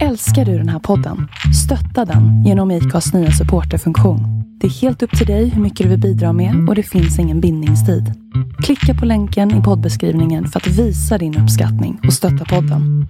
Älskar du den här podden? Stötta den genom IKAs nya supporterfunktion. Det är helt upp till dig hur mycket du vill bidra med och det finns ingen bindningstid. Klicka på länken i poddbeskrivningen för att visa din uppskattning och stötta podden.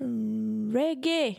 Mm, reggae.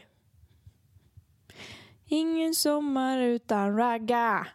Ingen sommar utan ragga.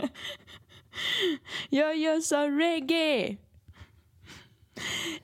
Jag gör så reggae.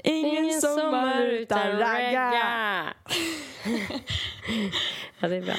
Ingen, sommar, utan ragga. ja, det är bra.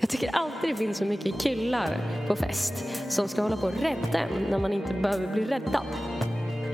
Jag tycker alltid det finns så mycket killar på fest som ska hålla på och rädda en när man inte behöver bli räddad.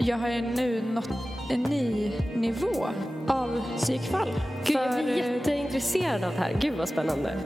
Jag har ju nu nått en ny nivå av psykfall. Gud, jag För, blir jätteintresserad av det här. Gud vad spännande.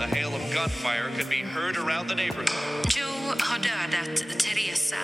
The hail of gunfire could be heard around the neighborhood. Joe har dödat Teresa,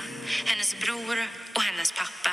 hennes bror och hennes pappa.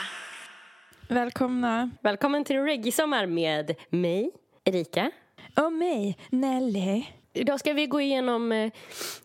Välkomna. Välkommen till Reggae-sommar med mig, Erika. Och mig, Nelly. Idag ska vi gå igenom eh,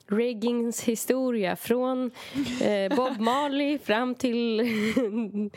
reggings historia från eh, Bob Marley fram till...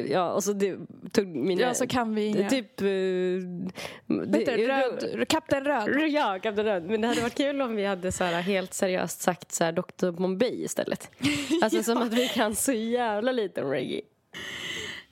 ja, och så det, tog mina... Ja, så kan vi inga. Typ... Heter det? Röd, Kapten Röd. Ja, Kapten Röd. Men det hade varit kul om vi hade så här, helt seriöst sagt så här, Dr. Bombay istället. Alltså som att vi kan så jävla lite om reggae.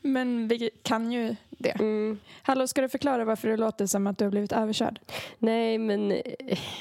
Men vi kan ju det. Mm. Hallå, ska du förklara varför det låter som att du har blivit överkörd? Nej, men eh,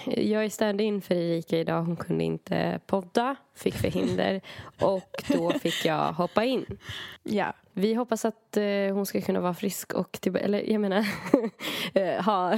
jag är stand-in för Erika idag. Hon kunde inte podda, fick förhinder och då fick jag hoppa in. Ja. Vi hoppas att eh, hon ska kunna vara frisk och till, eller jag menar eh, ha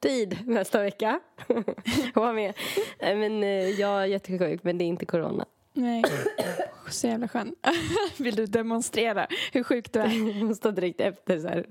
tid nästa vecka vara med. Men jag är jättesjuk, men det är inte corona. Nej. Så jävla skön. Vill du demonstrera hur sjuk du är? Hon står direkt efter så här.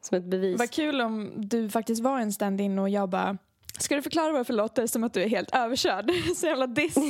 Som ett bevis. Vad kul om du faktiskt var en stand-in och jag bara Ska du förklara varför det låter som att du är helt överkörd? Så jävla diss.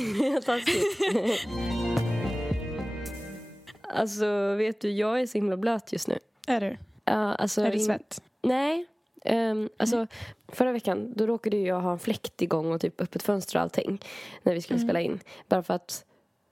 Alltså, vet du, jag är så himla blöt just nu. Är du? Ja, alltså, Är det svett? Nej. Um, alltså, förra veckan då råkade jag ha en fläkt igång och typ öppet fönster och allting när vi skulle spela in. Bara för att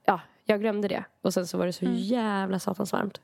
ja, jag glömde det. Och sen så var det så jävla satans varmt.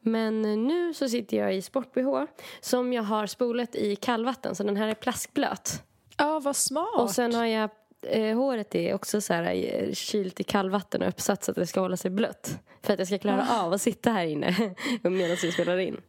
Men nu så sitter jag i sport-bh som jag har spolat i kallvatten så den här är plaskblöt. Ja, vad smart. Och sen har jag eh, håret är också så här eh, kylt i kallvatten och uppsatt så att det ska hålla sig blött. För att jag ska klara Ah. av att sitta här inne medan vi spelar in.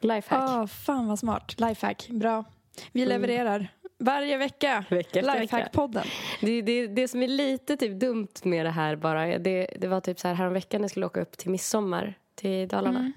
Lifehack. Ja, fan vad smart. Lifehack, bra. Vi levererar varje vecka. Mm. Vecka. Lifehack-podden. Det, det, det som är lite typ dumt med det här bara, det, det var typ så här häromveckan när jag skulle åka upp till midsommar till Dalarna.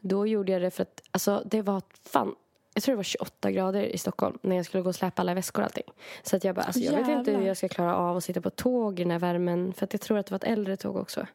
Då gjorde jag det för att, alltså det var fan, jag tror det var 28 grader i Stockholm när jag skulle gå och släpa alla väskor och allting. Så att jag bara, alltså jag vet inte hur Jävlar. jag ska klara av att sitta på tåg i den här värmen. För att jag tror att det var ett äldre tåg också.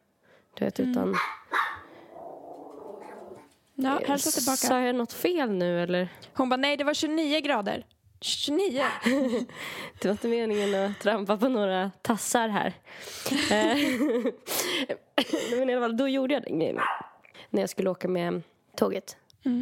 Du vet, utan... Ja, hälsa tillbaka. Sa jag något fel nu eller? Hon bara, nej det var 29 grader. 29? Det var inte meningen att trampa på några tassar här. Eh, Men i alla fall, då gjorde jag den grejen. När jag skulle åka med tåget.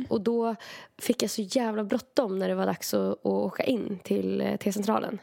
Och då fick jag så jävla bråttom när det var dags att, att åka in till eh, T-centralen.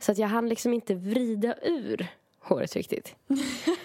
Så att jag hann liksom inte vrida ur håret riktigt.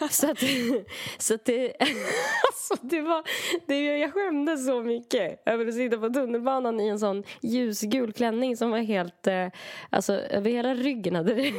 så att, så att det, alltså det var, det, jag skämdes så mycket över att sitta på tunnelbanan i en sån ljusgul klänning som var helt, eh, alltså över hela ryggen hade det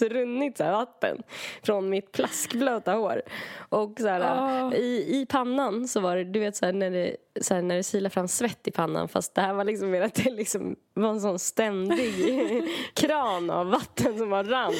runnit så här vatten från mitt plaskblöta hår. Och så här, Åh. i, i pannan så var det, du vet så här, när det, så här, när det silar fram svett i pannan fast det här var liksom mer att det liksom var en sån ständig kran av vatten som bara rann.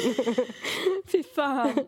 Fy fan.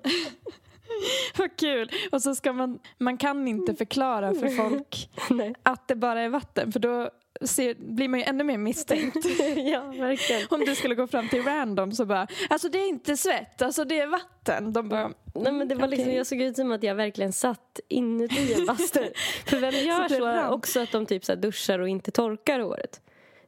Vad kul. Och så ska man, man kan inte förklara för folk Nej. att det bara är vatten för då ser, blir man ju ännu mer misstänkt. ja, verkligen. Om du skulle gå fram till random så bara, alltså det är inte svett, alltså det är vatten. De bara, Nej, men det var liksom, Okej. Jag såg ut som att jag verkligen satt inuti en bastu. För vem gör det så rann. också att de typ så duschar och inte torkar håret?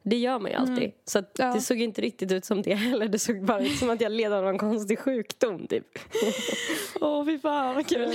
Det gör man ju alltid. Så att Ja. det såg inte riktigt ut som det heller. Det såg bara ut som att jag led av någon konstig sjukdom typ. åh fy fan vad kul.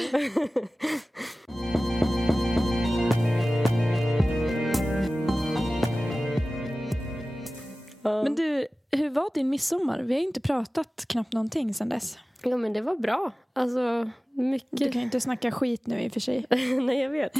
Men du, hur var din midsommar? Vi har ju inte pratat knappt någonting sedan dess. Ja men det var bra. Alltså mycket. Du kan ju inte snacka skit nu i och för sig. Nej, jag vet.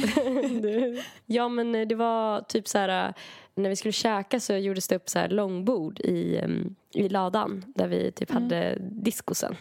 Ja, men eh, det var typ så här... eh, När vi skulle käka så gjordes det upp så här långbord i, em, i ladan där vi typ hade diskosen.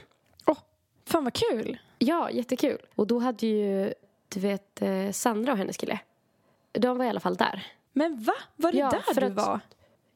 Fan vad kul! Ja, jättekul. Och då hade ju, du vet, eh, Sandra och hennes kille. De var i alla fall där. Men va? Var det Ja, där för du att- var?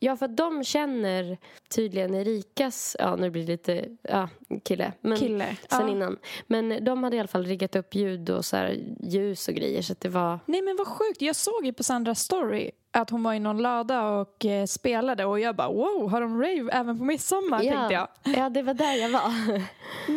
Ja, för de känner tydligen Erikas, ja nu blir det lite, ja, kille. Men Kille? Sen Ja. innan. Men de hade i alla fall riggat upp ljud och så här ljus och grejer så att det var... Nej men vad sjukt, jag såg ju på Sandras story att hon var i någon lada och eh, spelade och jag bara wow, har de rave även på midsommar tänkte jag. ja, det var där jag var.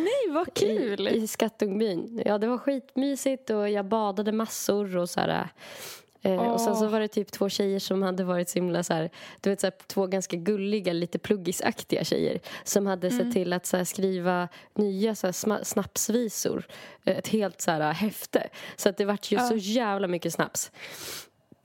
Nej vad kul! I, i Skattungbyn. Ja, det var skitmysigt och jag badade massor och så här... Eh, Och sen så var det typ två tjejer som hade varit så himla så här, du vet så här, två ganska gulliga, lite pluggisaktiga tjejer som hade Mm. sett till att så här, skriva nya så här, snapsvisor. Eh, Ett helt så här, häfte. Så att det vart ju Ja. så jävla mycket snaps.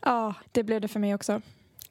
Ja, det blev det för mig också.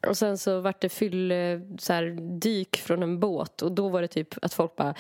Och sen så vart det fyll, eh, så här, dyk från en båt och då var det typ att folk bara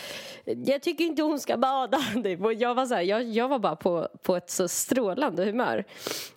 Jag tycker inte hon ska bada. Typ. Och jag var så här, jag, jag var bara på, på ett så strålande humör.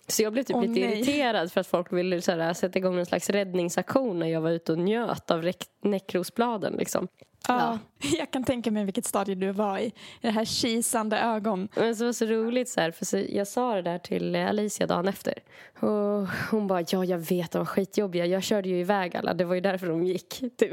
Så jag blev typ Åh, lite nej. irriterad för att folk ville så här, sätta igång en slags räddningsaktion när jag var ute och njöt av näckrosbladen liksom. Ja. Jag kan tänka mig vilket stadie du var i. Det här kisande ögon. Men det var så roligt så här, för så jag sa det där till Alicia dagen efter. Och hon bara, ja jag vet de var skitjobbiga. Jag körde ju iväg alla, det var ju därför de gick. Typ.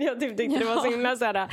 Jag typ tyckte det var så himla så här,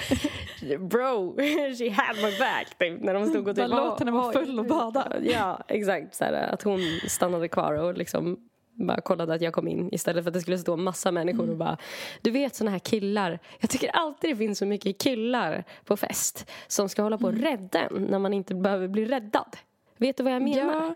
bro, she had my back. Typ, när de stod och typ, Bara låt henne vara full och bada. Ja, exakt. Så här, att hon stannade kvar och liksom bara kollade att jag kom in istället för att det skulle stå massa människor och bara Du vet såna här killar Jag tycker alltid det finns så mycket killar på fest som ska hålla på och rädda en när man inte behöver bli räddad. Vet du vad jag menar?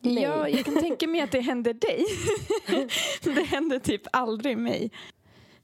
Ja, ja, jag kan tänka mig att det händer dig. det händer typ aldrig mig.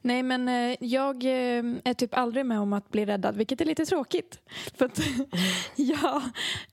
Nej, men eh, jag eh, är typ aldrig med om att bli räddad, vilket är lite tråkigt. För jag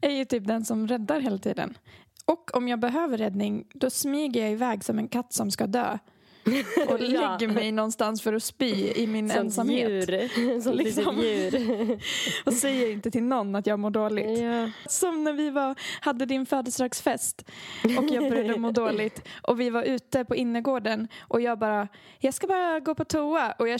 är ju typ den som räddar hela tiden. Och om jag behöver räddning, då smyger jag iväg som en katt som ska dö. Och Ja. lägger mig någonstans för att spy i min Sånt ensamhet. djur. Sånt Liksom. djur. Och säger inte till någon att jag mår dåligt. ja. Som när vi var, hade din födelsedagsfest och jag började må dåligt och vi var ute på innergården och jag bara, jag ska bara gå på toa och jag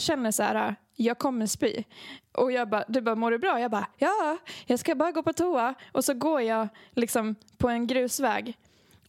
känner så här, jag kommer spy. Och jag bara, du bara, mår du bra? Jag bara, ja, jag ska bara gå på toa och så går jag liksom på en grusväg.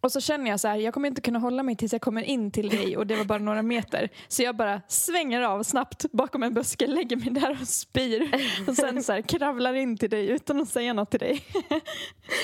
Och så känner jag så här, jag kommer inte kunna hålla mig tills jag kommer in till dig och det var bara några meter. Så jag bara svänger av snabbt bakom en buske, lägger mig där och spyr. Och sen så här kravlar in till dig utan att säga något till dig.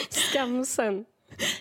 Skamsen.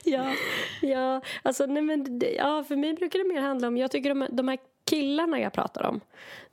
Ja. Ja, alltså nej men ja, för mig brukar det mer handla om, jag tycker de, de här killarna jag pratar om,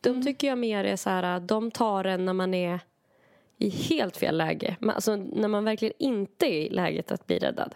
de tycker jag mer är så här, de tar en när man är i helt fel läge. Alltså när man verkligen inte är i läget att bli räddad.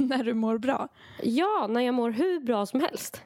När du mår bra. Ja, när jag mår hur bra som helst.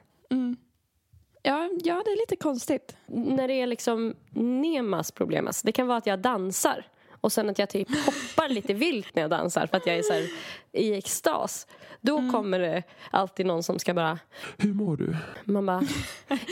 Ja, ja, det är lite konstigt. När det är liksom Nemas problem. Alltså, det kan vara att jag dansar och sen att jag typ hoppar lite vilt när jag dansar för att jag är så här, i extas. Då kommer det alltid någon som ska bara Hur mår du? Man bara,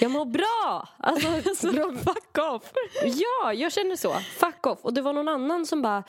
jag mår bra! Alltså, bra. Fuck off! Ja, jag känner så. Fuck off. Och det var någon annan som bara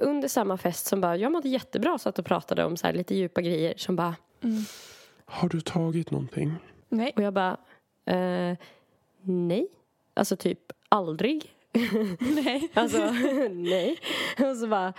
under samma fest som bara, jag mådde jättebra satt och pratade om så här lite djupa grejer som bara, Har du tagit någonting? Nej. och jag bara, eh, nej. Alltså typ aldrig. Nej. Alltså, nej. Och så bara,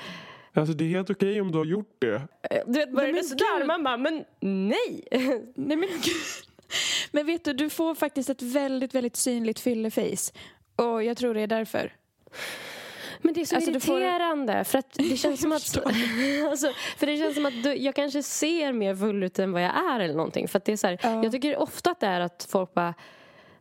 Alltså det är helt okej om du har gjort det. eh, du vet, började men sådär. Man bara, men nej. Nej men gud. Men vet du, du får faktiskt ett väldigt, väldigt synligt fylleface. Och jag tror det är därför. Men det är så Alltså, du får- irriterande för att det känns som att alltså, För det känns som att du, jag kanske ser mer full ut än vad jag är eller någonting för det är så här, Ja. Jag tycker ofta att det är att folk bara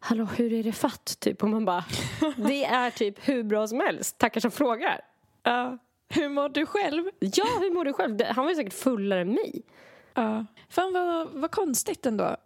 Hallå hur är det fatt? Typ och man bara Det är typ hur bra som helst, tackar som frågar Ja. Hur mår du själv? Ja hur mår du själv? Han var ju säkert fullare än mig Ja. Fan vad, vad konstigt ändå.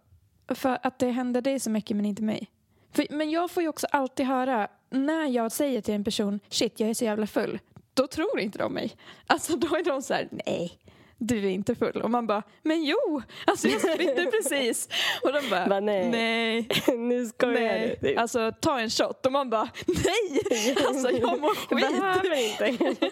För att det händer dig så mycket men inte mig. För, men jag får ju också alltid höra när jag säger till en person shit jag är så jävla full. Då tror inte de mig. Alltså då är de så här nej du är inte full. Och man bara, men jo, alltså jag spydde precis. Och de bara, nej. nej. nu skojar Nej, du. alltså ta en shot och man bara nej, alltså jag mår skit. Behöver inte.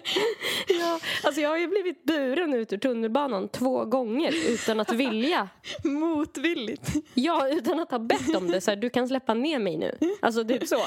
ja, alltså jag har ju blivit buren ut ur tunnelbanan två gånger utan att vilja. Motvilligt. Ja, utan att ha bett om det. Så här, du kan släppa ner mig nu. Alltså typ så.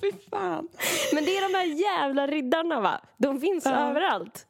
Fy fan. Men det är de här jävla riddarna va? De finns Ja. överallt.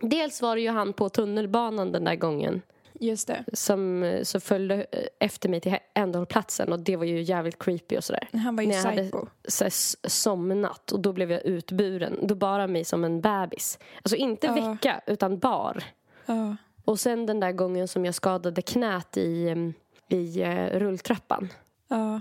Dels var det ju han på tunnelbanan den där gången Just det, som eh, så följde eh, efter mig till ändhållplatsen och det var ju jävligt creepy och sådär. han var ju När jag hade psycho. så här, s- somnat och då blev jag utburen. Då bar mig som en bebis. Alltså inte Ja. vecka utan bar. Ja. Och sen den där gången som jag skadade knät i, em, i eh, rulltrappan.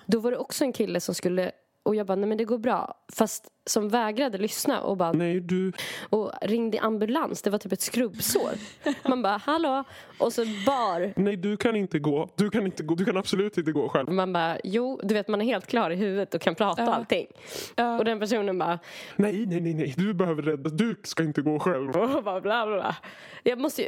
Då var det också en kille som skulle och jag bara, nej men det går bra. Fast som vägrade lyssna och bara Nej, du... och ringde ambulans. Det var typ ett skrubbsår. Man bara, hallå? Och så bar. Nej, du kan inte gå. Du kan inte gå. Du kan absolut inte gå själv. Man bara, jo, du vet man är helt klar i huvudet och kan prata Ja. allting. Ja. Och den personen bara, Nej, nej, nej, nej. Du behöver rädda. Du ska inte gå själv. och bara bla bla bla. Jag måste ju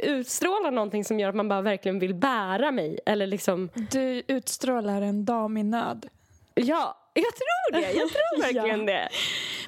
utstråla någonting som gör att man bara verkligen vill bära mig. Eller liksom, Du utstrålar en dam i nöd. ja, jag tror det. Jag tror verkligen Ja. det.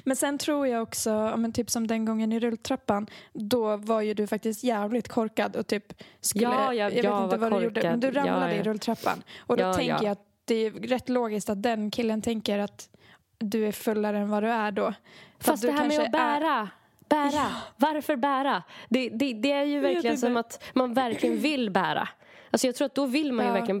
Men sen tror jag också, men typ som den gången i rulltrappan, då var ju du faktiskt jävligt korkad och typ skulle, Ja, jag- vet jag inte var vad du gjorde, men du korkad. ramlade Ja, ja. i rulltrappan. Och då Ja, tänker ja. jag att det är rätt logiskt att den killen tänker att du är fullare än vad du är då. Fast du det här med att bära. Bära. Varför bära? Det, det, det är ju vet verkligen inte. som att man verkligen vill bära. Alltså jag tror att då vill man ju Ja. verkligen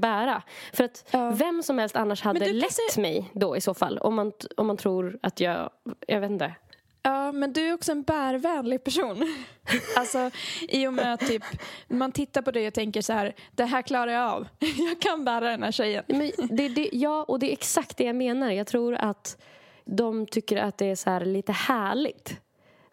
bära. För att Ja. vem som helst annars hade lett passar- mig då i så fall. Om man, om man tror att jag, jag vet inte. Ja, men du är också en bärvänlig person. Alltså, i och med att typ, man tittar på dig och tänker så här, det här klarar jag av. Jag kan bära den här tjejen. Men det, det, ja, och det är exakt det jag menar. Jag tror att de tycker att det är så här lite härligt.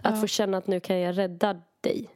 Att Ja. få känna att nu kan jag rädda dig.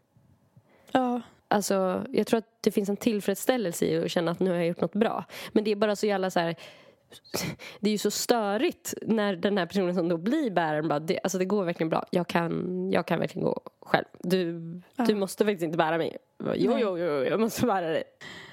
Ja, Alltså, jag tror att det finns en tillfredsställelse i att känna att nu har jag gjort något bra. Men det är bara så jävla så här... Det är ju så störigt när den här personen som då blir bäraren bara, det, alltså det går verkligen bra. Jag kan, jag kan verkligen gå själv. Du, du måste faktiskt inte bära mig. Jo, jo, jo, jag måste bära dig.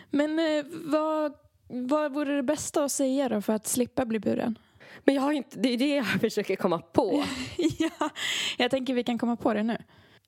men eh, vad, vad vore det bästa att säga då för att slippa bli buren? Men jag har inte, det är det jag försöker komma på. ja, jag tänker vi kan komma på det nu.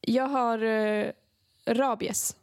Jag har eh, rabies.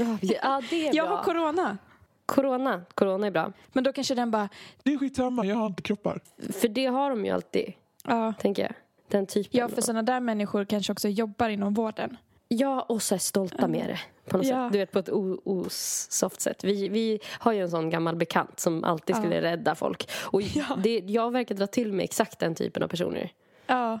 Ja, det är Jag bra. har corona. Corona. Corona är bra. Men då kanske den bara, Det är skitsamma. Jag har antikroppar. För det har de ju alltid, ja. tänker jag. Den typen. Ja, för sådana där människor kanske också jobbar inom vården. Ja, och så är stolta med det. På något Ja. sätt. Du vet, på ett osoft sätt. Vi, vi har ju en sån gammal bekant som alltid Ja. skulle rädda folk. Och Ja. det, jag verkar dra till med exakt den typen av personer. Ja,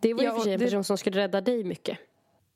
Det var ju Ja, för sig en det- person som skulle rädda dig mycket.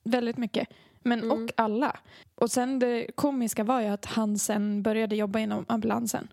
väldigt mycket. Men Mm. och alla. Och sen det komiska var ju att han sen började jobba inom ambulansen.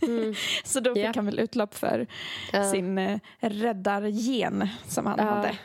Så då fick Ja. han väl utlopp för Ja. sin eh, räddargen som han Ja. hade.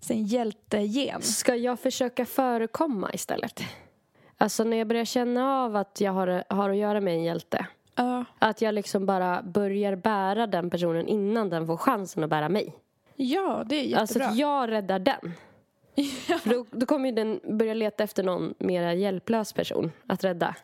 Sin hjältegen. Ska jag försöka förekomma istället? Alltså när jag börjar känna av att jag har, har att göra med en hjälte. Ja. Att jag liksom bara börjar bära den personen innan den får chansen att bära mig. ja, det är jättebra. Alltså att jag räddar den. För då, då kommer den börja leta efter någon mera hjälplös person att rädda.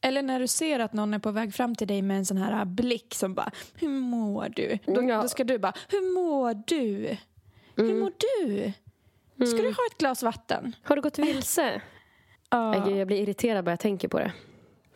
Eller när du ser att någon är på väg fram till dig med en sån här blick som bara Hur mår du? Då, Ja. då ska du bara Hur mår du? Hur mår du? Ska du ha ett glas vatten? Har du gått vilse? Ja. Jag blir irriterad bara jag tänker på det.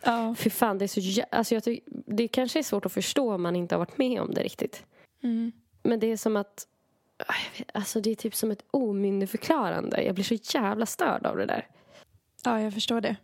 ja. Fy fan, det är så jä- alltså, jag ty- Det kanske är svårt att förstå om man inte har varit med om det riktigt. Mm. Men det är som att... Alltså det är typ som ett omyndigförklarande. Jag blir så jävla störd av det där. ja, jag förstår det.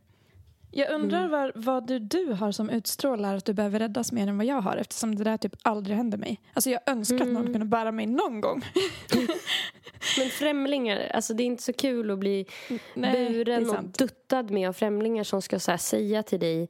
Jag undrar Mm. vad, vad du, du har som utstrålar att du behöver räddas mer än vad jag har eftersom det där typ aldrig händer mig. Alltså jag önskar att Mm. någon kunde bära mig någon gång. Men främlingar, alltså det är inte så kul att bli Nej, buren och duttad med av främlingar som ska så säga till dig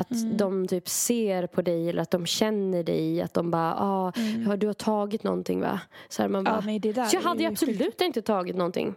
att Mm. de typ ser på dig eller att de känner dig. Att de bara, ah, ja, du har tagit någonting va? Så här, man bara, Mm. Ja, nej, det där så jag hade ju absolut inte tagit någonting.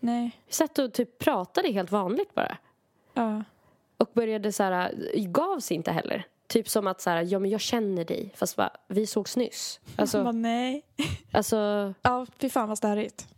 Nej. Vi satt och typ pratade helt vanligt bara. Ja. Och började så här, gav sig inte heller. Typ som att så här, ja men jag känner dig. Fast bara, vi sågs nyss. Alltså, Men nej. alltså Ja, fy fan vad störigt.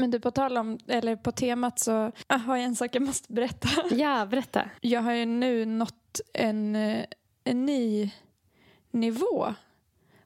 Men du, på tal om, eller på temat så har jag en sak jag måste berätta. Ja, berätta. Jag har ju nu nått en, eh, en ny nivå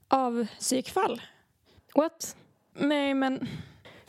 av psykfall. What? Nej, men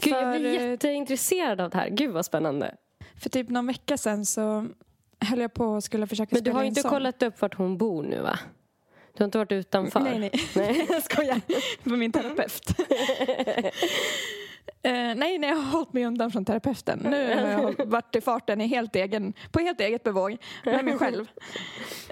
Gud, jag För, blir eh, jätteintresserad av det här. Gud vad spännande. för typ någon vecka sedan så höll jag på och skulle försöka Men du spela har in inte sång. kollat upp vart hon bor nu va? Du har inte varit utanför? Nej, nej. nej jag skojar. på min terapeut. Eh, nej, nej, jag har hållit mig undan från terapeuten. Nu har jag varit i farten i helt egen, på helt eget bevåg med mig själv.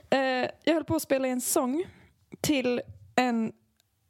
Eh, jag höll på att spela en sång till en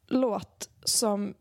låt som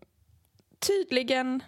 tydligen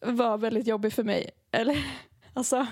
var väldigt jobbig för mig. Eller, alltså,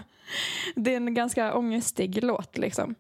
det är en ganska ångestig låt liksom.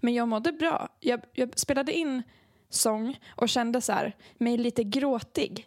Men jag mådde bra. Jag, jag spelade in sång och kände så här, mig lite gråtig.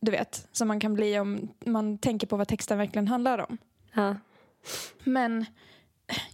Du vet, som man kan bli om man tänker på vad texten verkligen handlar om. Ja. Men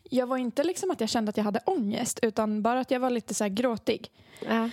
jag var inte liksom att jag kände att jag hade ångest utan bara att jag var lite så här gråtig. Ja.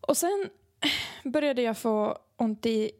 Och sen började jag få ont i,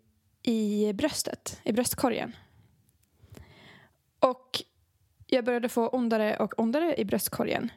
i bröstet, i bröstkorgen. Och jag började få ondare och ondare i bröstkorgen.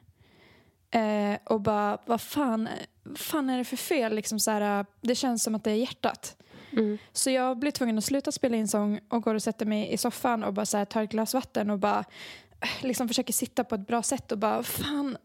Eh, och bara, vad fan, vad fan är det för fel? Liksom så här, det känns som att det är hjärtat. Mm. Så jag blir tvungen att sluta spela in sång och går och sätter mig i soffan och bara så här, tar ett glas vatten och bara eh, liksom försöker sitta på ett bra sätt och bara fan,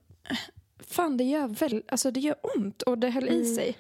fan det gör väl, alltså det gör ont och det höll i sig.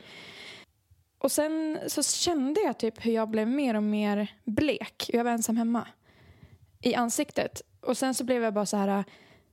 Och sen så kände jag typ hur jag blev mer och mer blek. Jag var ensam hemma i ansiktet. Och sen så blev jag bara så här,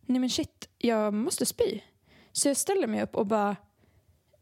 nej men shit, jag måste spy. Så jag ställer mig upp och bara,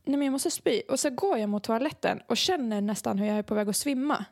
nej men jag måste spy. Och så går jag mot toaletten och känner nästan hur jag är på väg att svimma.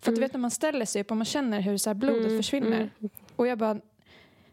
För att du vet när man ställer sig upp och man känner hur så här blodet försvinner. Och jag bara,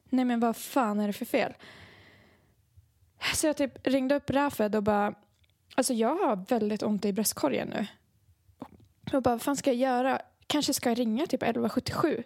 nej men vad fan är det för fel? Så jag typ ringde upp Rafed och bara, alltså jag har väldigt ont i bröstkorgen nu. Och bara, vad fan ska jag göra? Kanske ska jag ringa typ 1177.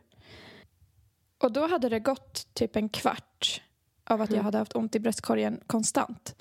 Och då hade det gått typ en kvart av att jag hade haft ont i bröstkorgen konstant.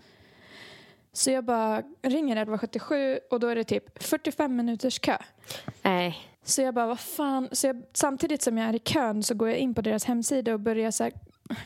Så jag bara ringer 1177 och då är det typ 45 minuters kö. Nej. Så jag bara, vad fan. Så jag, samtidigt som jag är i kön så går jag in på deras hemsida och börjar så här,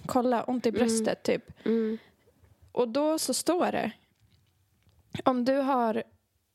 kolla, ont i bröstet typ. Mm. Och då så står det, om du har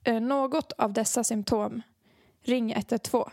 eh, något av dessa symptom, ring 112.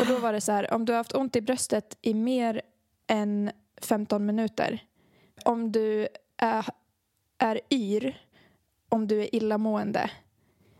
Och då var det så här, om du har haft ont i bröstet i mer än 15 minuter, om du är, är yr, om du är illamående.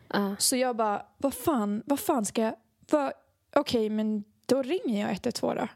Ja. Så jag bara, vad fan, vad fan ska jag, okej men då ringer jag 112 då.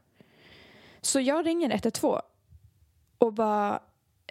Så jag ringer 112 och bara,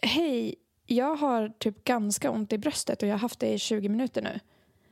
hej, jag har typ ganska ont i bröstet och jag har haft det i 20 minuter nu.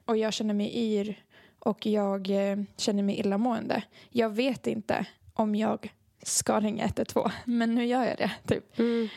Och jag känner mig yr och jag eh, känner mig illamående. Jag vet inte om jag ska ringa 112, men nu gör jag det. Typ. Mm.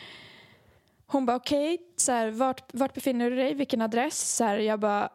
Hon bara okej, okay, vart, vart befinner du dig, vilken adress? Så här, jag bara,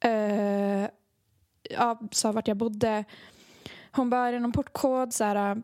eh, ja, sa vart jag bodde. Hon bara, är det någon portkod? Så här,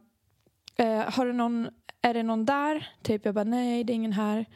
eh, har du någon, är det någon där? Typ, jag bara, nej det är ingen här.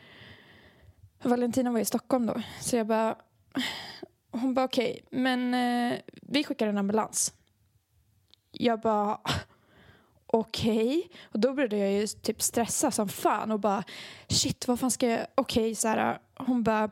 Valentina var i Stockholm då, så jag bara, hon bara okej, okay, men eh, vi skickar en ambulans. Jag bara, okej. Okay. Och då började jag ju typ stressa som fan och bara shit vad fan ska jag, okej okay, så här. Hon bara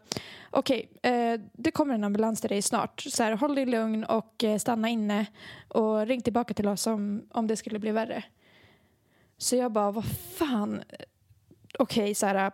okej okay, eh, det kommer en ambulans till dig snart. Så här, håll dig lugn och eh, stanna inne och ring tillbaka till oss om, om det skulle bli värre. Så jag bara vad fan, okej okay, så här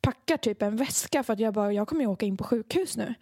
packar typ en väska för att jag bara jag kommer ju åka in på sjukhus nu.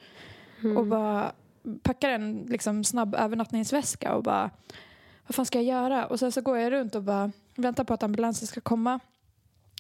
Mm. Och bara packar en liksom snabb övernattningsväska och bara vad fan ska jag göra? Och sen så går jag runt och bara väntar på att ambulansen ska komma.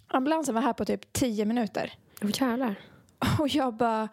Ambulansen var här på typ tio minuter. Åh jävlar. Och jag bara,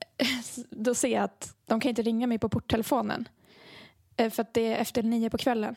då ser jag att de kan inte ringa mig på porttelefonen. Eh, För att det är efter nio på kvällen.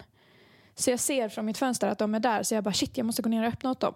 Så jag ser från mitt fönster att de är där så jag bara shit jag måste gå ner och öppna åt dem.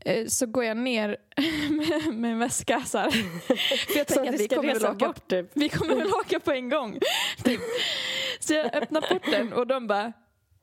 Eh, Så går jag ner med, med en väska så här. För jag tänker att vi kommer, väl åka, bort typ. vi kommer väl åka på en gång. Typ. Så jag öppnar porten och de bara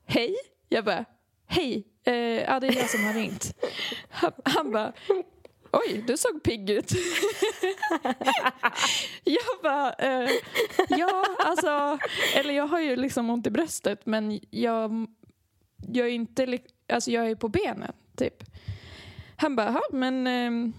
hej. Jag bara hej. Eh, ja det är jag som har ringt. Han, han bara oj du såg pigg ut. jag bara eh, ja alltså eller jag har ju liksom ont i bröstet men jag jag är inte, alltså jag är på benen typ. Han bara, "Jaha, men, eh,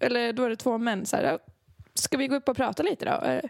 eller då är det två män så här, ska vi gå upp och prata lite då? Eh,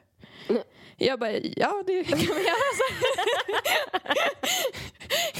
jag bara, ja det kan vi göra. Så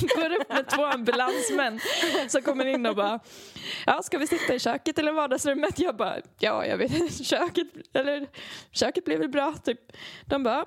Går upp med två ambulansmän som kommer in och bara, ja ska vi sitta i köket eller vardagsrummet? Jag bara, ja jag vet inte, köket, eller köket blir väl bra typ. De bara,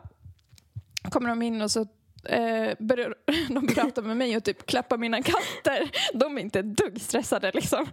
kommer de in och så eh, börjar de prata med mig och typ klappa mina katter. De är inte ett dugg stressade liksom.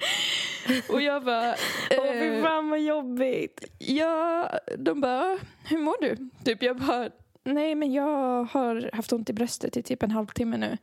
Och jag bara... Åh fy eh, fan vad jobbigt. Ja, de bara, hur mår du? Typ jag bara, nej men jag har haft ont i bröstet i typ en halvtimme nu.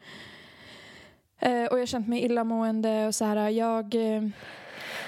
Eh, och jag har känt mig illamående och så här, jag, eh,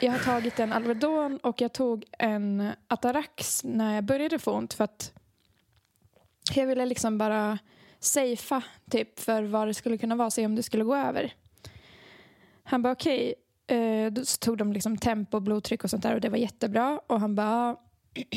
jag har tagit en Alvedon och jag tog en Atarax när jag började få ont för att jag ville liksom bara safea typ för vad det skulle kunna vara, se om det skulle gå över. Han bara okej, Eh, då så tog de liksom tempo, blodtryck och sånt där och det var jättebra. Och han bara,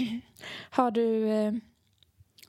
har du, eh,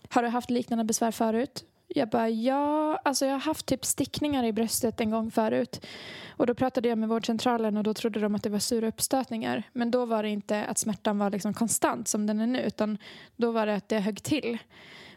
har du haft liknande besvär förut? Jag bara, ja, alltså jag har haft typ stickningar i bröstet en gång förut. Och då pratade jag med vårdcentralen och då trodde de att det var sura uppstötningar. Men då var det inte att smärtan var liksom konstant som den är nu utan då var det att det högg till.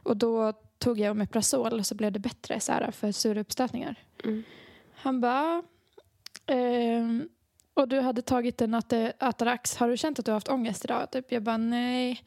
Och då tog jag Omeprazol och så blev det bättre så här, för sura uppstötningar. Han bara, ehm, och du hade tagit en Atarax. Har du känt att du har haft ångest idag? Typ, jag bara nej.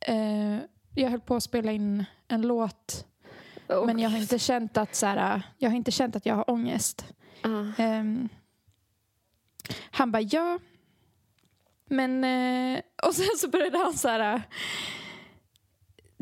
Eh, jag höll på att spela in en låt. Men jag har inte känt att, så här, jag har inte känt att jag har ångest. Ja. Ehm, han bara ja. Men, eh, och sen så började han så här.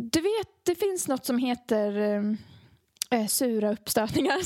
Du vet, det finns något som heter eh, sura uppstötningar.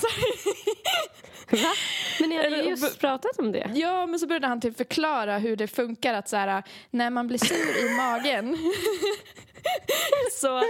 Va? Men ni hade ju just pratat om det. Ja, men så började han typ förklara hur det funkar att så här, när man blir sur i magen så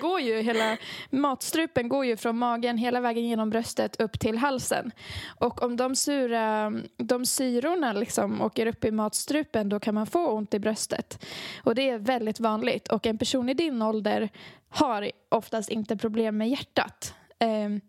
går ju hela matstrupen går ju från magen hela vägen genom bröstet upp till halsen. Och om de, sura, de syrorna liksom åker upp i matstrupen då kan man få ont i bröstet. Och det är väldigt vanligt. Och en person i din ålder har oftast inte problem med hjärtat. Ehm,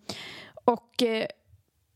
och eh,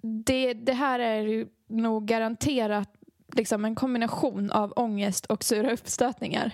det, det här är ju nog garanterat liksom en kombination av ångest och sura uppstötningar.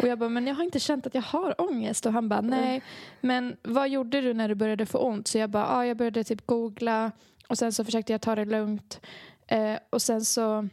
Och jag bara, men jag har inte känt att jag har ångest. Och han bara, nej. Men vad gjorde du när du började få ont? Så jag bara, ah, jag började typ googla och sen så försökte jag ta det lugnt. Eh, och sen så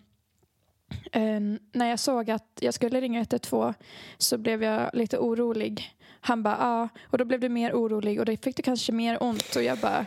eh, när jag såg att jag skulle ringa 112 så blev jag lite orolig. Han bara, ja. Och då blev du mer orolig och då fick du kanske mer ont. Och jag bara,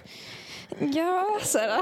ja. Så här.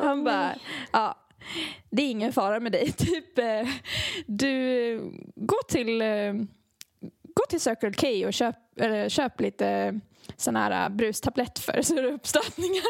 Han bara, ja. Det är ingen fara med dig. Typ, eh, du, gå till, eh, gå till Circle K och köp, eller, köp lite sån här brustablett för sura uppstötningar.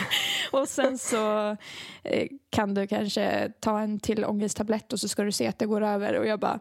och sen så eh, kan du kanske ta en till ångesttablett och så ska du se att det går över. Och jag bara,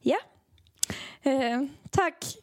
ja, eh, tack.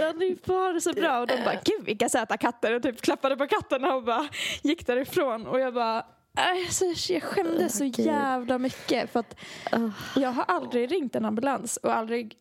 Ja, ni får ha det så bra. Och de bara, gud vilka söta katter. Och typ klappade på katterna och bara gick därifrån. Och jag bara, Alltså, jag skämdes så jävla mycket för att jag har aldrig ringt en ambulans och aldrig,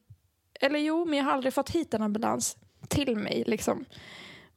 eller jo, men jag har aldrig fått hit en ambulans till mig liksom.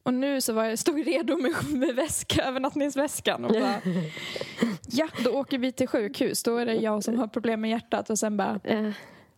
Och nu så var jag, stod redo med, med väska, övernattningsväskan och bara, ja, då åker vi till sjukhus. Då är det jag som har problem med hjärtat och sen bara,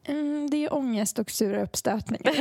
mm, det är ångest och sura uppstötningar.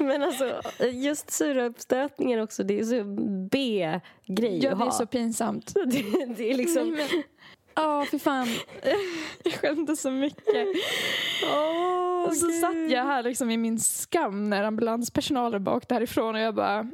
Men alltså, just sura uppstötningar också, det är så B-grej Ja, det är så pinsamt. Det, det är liksom... Nej, men- Ja, för fan. Jag skämdes så mycket. och så satt jag här liksom i min skam när ambulanspersonalen bara åkte härifrån och jag bara...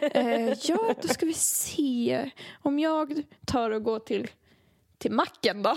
eh, ja, då ska vi se. Om jag tar och går till, till macken då?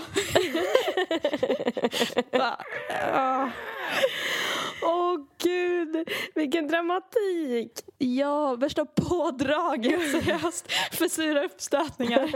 Åh gud, vilken dramatik! Ja, värsta pådraget seriöst för sura uppstötningar.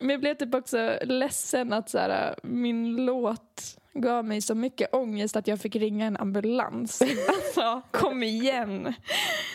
Men jag blev typ också ledsen att så här, min låt gav mig så mycket ångest att jag fick ringa en ambulans. Alltså, kom igen.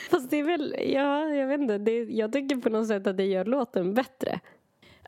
Fast det är väl, ja, jag vet inte, det, jag tycker på något sätt att det gör låten bättre.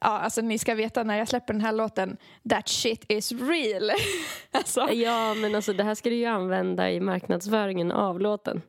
Ja, alltså ni ska veta när jag släpper den här låten, that shit is real. alltså, Ja, men alltså det här ska du ju använda i marknadsföringen av låten.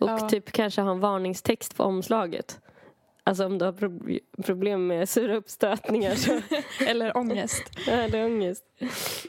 Och Ja. typ kanske ha en varningstext på omslaget. Alltså om du har pro- problem med sura uppstötningar Eller ångest. det ångest.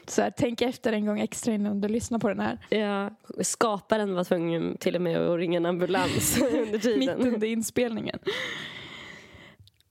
Så här, tänk efter en gång extra innan du lyssnar på den här. Ja, skaparen var tvungen till och med att ringa en ambulans under Mitt tiden. under inspelningen.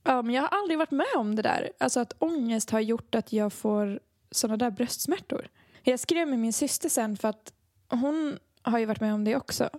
Ja, men jag har aldrig varit med om det där. Alltså att ångest har gjort att jag får såna där bröstsmärtor. Jag skrev med min syster sen för att hon har ju varit med om det också.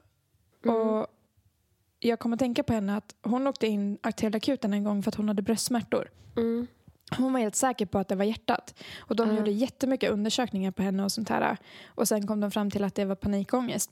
Och jag kommer att tänka på henne att hon åkte in till akuten en gång för att hon hade bröstsmärtor. Mm. Hon var helt säker på att det var hjärtat. Och de Ja. gjorde jättemycket undersökningar på henne och sånt här. Och sen kom de fram till att det var panikångest.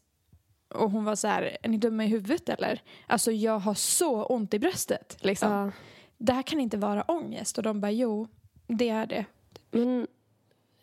Och hon var så här, är ni dumma i huvudet eller? Alltså jag har så ont i bröstet. Liksom. Det här kan inte vara ångest. Och de bara, jo, det är det. Men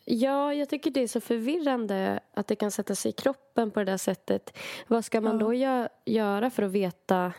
ja, jag tycker det är så förvirrande att det kan sätta sig i kroppen på det där sättet. Vad ska man Ja. då gö- göra för att veta?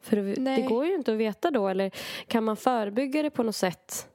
För att, det går ju inte att veta då. Eller kan man förebygga det på något sätt?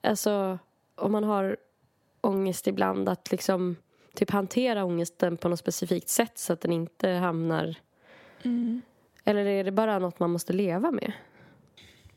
Alltså, om man har ångest ibland, att liksom typ hantera ångesten på något specifikt sätt så att den inte hamnar... Eller är det bara något man måste leva med?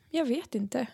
Jag vet inte.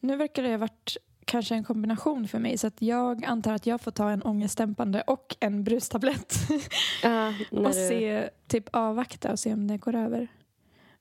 Nu verkar det ha varit kanske en kombination för mig. Så att jag antar att jag får ta en ångestdämpande och en brustablett. När och du- se, typ avvakta och se om det går över.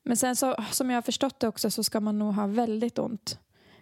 Men sen så, som jag har förstått det också så ska man nog ha väldigt ont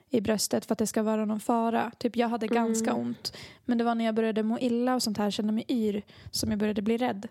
i bröstet för att det ska vara någon fara. Typ jag hade ganska Mm. ont. Men det var när jag började må illa och sånt här, kände mig yr, som jag började bli rädd.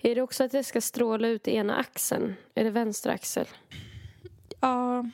Är det också att det ska stråla ut i ena axeln? Är det vänster axel? Ja,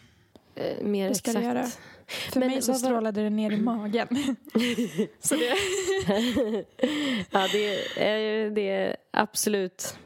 Eh, mer Det ska exakt. göra. för Men mig så vad var- strålade det ner i magen. så det, ja, det är, det är absolut...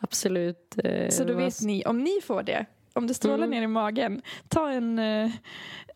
Absolut. eh, så då vad- vet ni, om ni får det, om det strålar Mm. ner i magen, ta en, eh,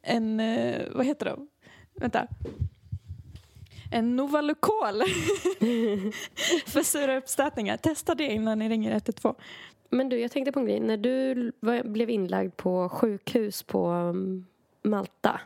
en eh, vad heter de? Vänta. En Novalucol för sura uppstötningar. Testa det innan ni ringer 112. Men du, jag tänkte på en grej. När du var, blev inlagd på sjukhus på um, Malta.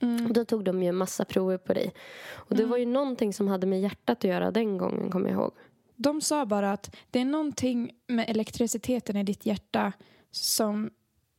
Mm. Då tog de ju en massa prover på dig. Och det var ju någonting som hade med hjärtat att göra den gången, kommer jag ihåg. De sa bara att det är någonting med elektriciteten i ditt hjärta som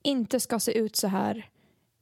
inte ska se ut så här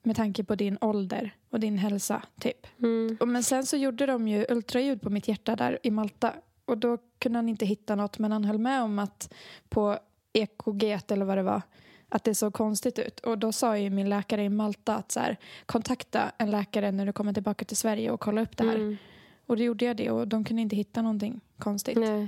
med tanke på din ålder och din hälsa, typ. Mm. Och Men sen så gjorde de ju ultraljud på mitt hjärta där i Malta och då kunde han inte hitta något men han höll med om att på EKG eller vad det var att det såg konstigt ut. Och då sa ju min läkare i Malta att så här, kontakta en läkare när du kommer tillbaka till Sverige och kolla upp det här. Mm. Och då gjorde jag det och de kunde inte hitta någonting konstigt. Nej,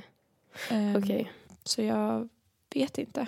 Ehm, okej. Så jag vet inte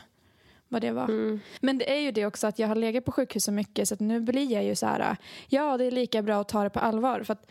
vad det var. Mm. Men det är ju det också att jag har legat på sjukhus så mycket så att nu blir jag ju så här, ja det är lika bra att ta det på allvar. För att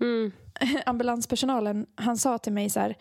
Mm. ambulanspersonalen, han sa till mig så här,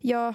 ja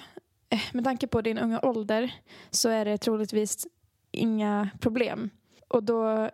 med tanke på din unga ålder så är det troligtvis inga problem. Och då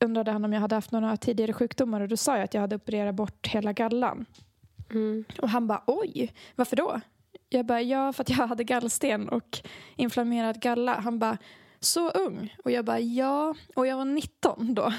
undrade han om jag hade haft några tidigare sjukdomar och då sa jag att jag hade opererat bort hela gallan. Mm. Och han bara oj, varför då? Jag bara ja för att jag hade gallsten och inflammerad galla. Han bara så ung? Och jag bara ja, och jag var 19 då.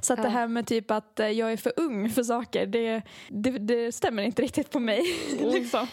Så att Ja. det här med typ att eh, jag är för ung för saker, det, det, det stämmer inte riktigt på mig. liksom.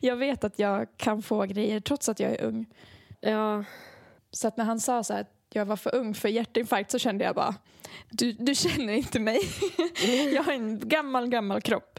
Jag vet att jag kan få grejer trots att jag är ung. Ja, Så att när han sa så här jag var för ung för hjärtinfarkt så kände jag bara du, du känner inte mig. jag har en gammal, gammal kropp.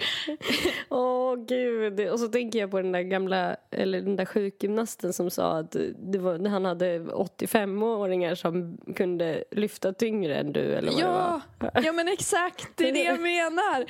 Åh gud, och så tänker jag på den där gamla, eller den där sjukgymnasten som sa att det var, han hade 85-åringar som kunde lyfta tyngre än du eller vad det Ja, var. ja men exakt, det är det jag menar.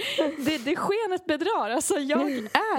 Det, det skenet bedrar. Alltså, jag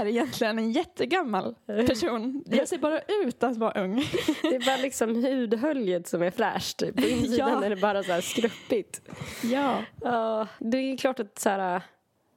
är egentligen en jättegammal person. Jag ser bara ut att vara ung. Det är bara liksom hudhöljet som är fräscht. På insidan Ja. är det bara så här skruppigt. Ja. Ja, det är klart att så här,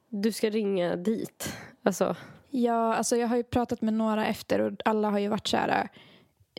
du ska ringa dit. Alltså, Ja, alltså jag har ju pratat med några efter och alla har ju varit så här.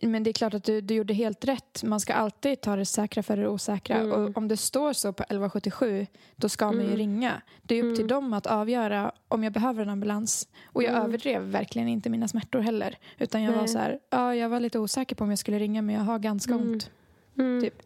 Men det är klart att du, du gjorde helt rätt. Man ska alltid ta det säkra för det osäkra. Mm. Och om det står så på 1177, då ska man ju Mm. ringa. Det är upp till Mm. dem att avgöra om jag behöver en ambulans. Och jag Mm. överdrev verkligen inte mina smärtor heller. Utan jag var Nej. så här, ja, jag var lite osäker på om jag skulle ringa men jag har ganska Mm. ont. Mm. Typ.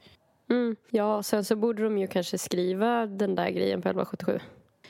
Mm. Ja, sen så borde de ju kanske skriva den där grejen på 1177.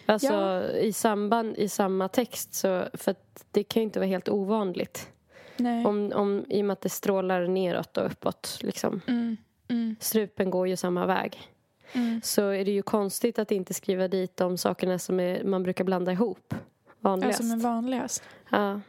Alltså Ja. i samband, i samma text. Så, för att det kan ju inte vara helt ovanligt. Nej. Om, om, I och med att det strålar neråt och uppåt. Liksom. Mm. Strupen går ju samma väg. Mm. Så är det ju konstigt att inte skriva dit de sakerna som är, man brukar blanda ihop Ja, vanligast. som är vanligast. Ja.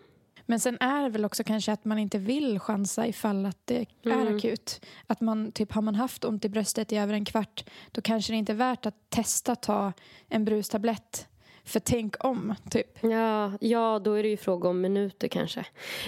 Men sen är det väl också kanske att man inte vill chansa ifall att det är Mm. akut. Att man, typ, har man haft ont i bröstet i över en kvart då kanske det inte är värt att testa ta en brustablett. För tänk om, typ. Ja, ja, då är det ju fråga om minuter kanske.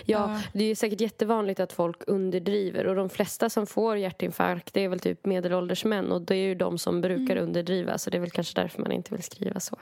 Ja, Ja. det är ju säkert jättevanligt att folk underdriver och de flesta som får hjärtinfarkt det är väl typ medelålders män och det är ju de som brukar underdriva så det är väl kanske därför man inte vill skriva så.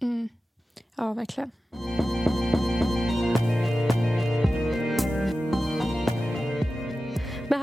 Mm. Ja, verkligen.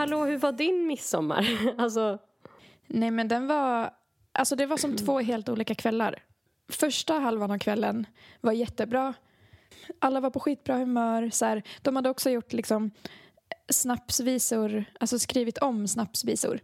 Hallå, hur var din midsommar? Alltså, Nej, men den var... Alltså det var som två helt olika kvällar. Första halvan av kvällen var jättebra. Alla var på skitbra humör. Så här, de hade också gjort liksom snapsvisor, alltså skrivit om snapsvisor.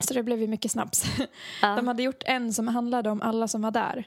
Så det blev ju mycket snaps. Ja. De hade gjort en som handlade om alla som var där.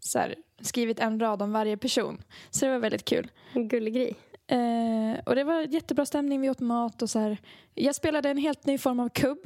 Så här, skrivit en rad om varje person. Så det var väldigt kul. en gullig grej. Eh, och det var jättebra stämning, vi åt mat och så här. Jag spelade en helt ny form av kubb.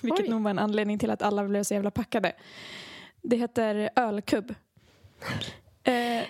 Vilket Oj. nog var en anledning till att alla blev så jävla packade. Det heter ölkubb. Eh,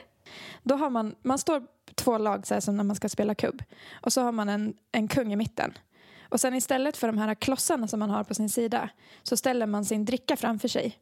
då har man, man står två lag så här, som när man ska spela kubb. Och så har man en, en kung i mitten. Och sen istället för de här klossarna som man har på sin sida så ställer man sin dricka framför sig.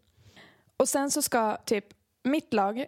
Och sen så ska typ mitt lag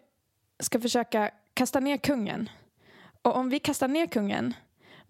ska försöka kasta ner kungen. Och om vi kastar ner kungen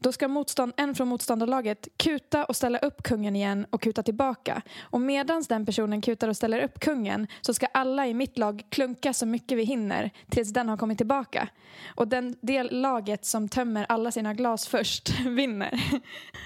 då ska motstånd, en från motståndarlaget kuta och ställa upp kungen igen och kuta tillbaka. Och medans den personen kutar och ställer upp kungen så ska alla i mitt lag klunka så mycket vi hinner tills den har kommit tillbaka. Och den, det laget som tömmer alla sina glas först vinner.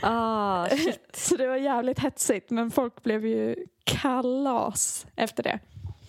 Ah, shit. Så det var jävligt hetsigt men folk blev ju kalas efter det.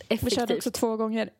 Vi körde Effektivt. också två gånger.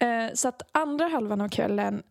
Eh, Så att andra halvan av kvällen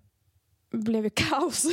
blev ju kaos.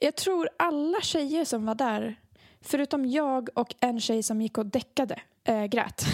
Jag tror alla tjejer som var där, förutom jag och en tjej som gick och däckade, äh, grät.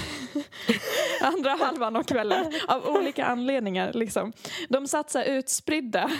Andra halvan av kvällen, av olika anledningar. Liksom. De satt så utspridda.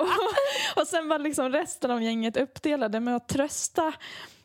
och, och sen var liksom resten av gänget uppdelade med att trösta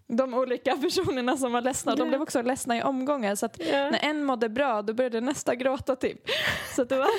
de olika personerna som var ledsna. De blev också ledsna i omgångar. Så att när en mådde bra, då började nästa gråta typ. Så det var,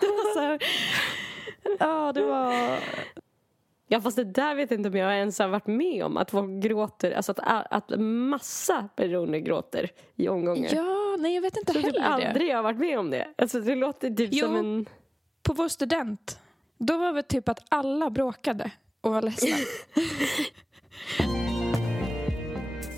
det var så här... Ja, det var... Ja fast det där vet jag inte om jag ens har varit med om att folk gråter, alltså att, att massa personer gråter i omgångar. Ja, nej jag vet inte tror typ heller det. aldrig jag har varit med om det. Alltså det låter typ Jo. som en... På vår student, då var det typ att alla bråkade och var ledsna.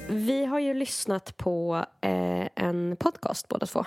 Vi har ju lyssnat på eh, en podcast båda två.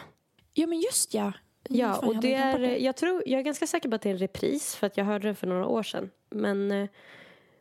Jo men just ja. Ja, Fan, och det är, jag, tror, jag är ganska säker på att det är en repris för att jag hörde den för några år sedan. Men eh,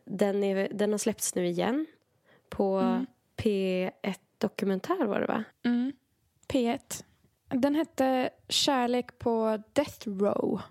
den, är, den har släppts nu igen på P1 Dokumentär var det va? Mm. P1. Den hette Kärlek på Death Row.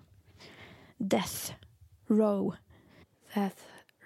Death Row. Death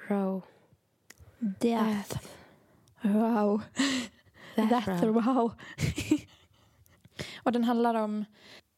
Row. Death Row. Death. Row. och den handlar om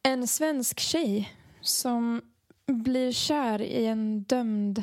en svensk tjej som blir kär i en dömd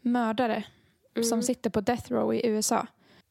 mördare som sitter på Death Row i USA.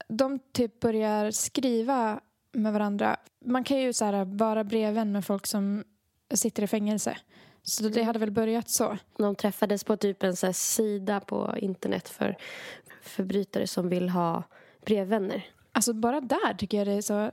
De typ börjar skriva med varandra. Man kan ju så här vara brevvän med folk som sitter i fängelse. Så det hade väl börjat så. De träffades på typ en så sida på internet för förbrytare som vill ha brevvänner. Alltså bara där tycker jag det är så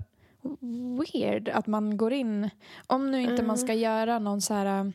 weird att man går in. Om nu inte man ska göra någon så här äh,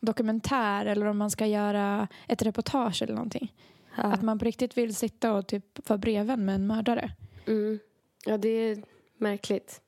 dokumentär eller om man ska göra ett reportage eller någonting. Ja. Att man på riktigt vill sitta och typ vara brevvän med en mördare. Mm. Ja, det är märkligt.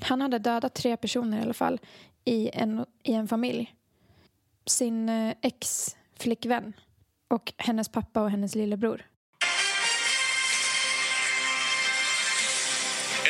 Han hade dödat tre personer i alla fall i en, i en familj. Sin eh, ex-flickvän och hennes pappa och hennes lillebror.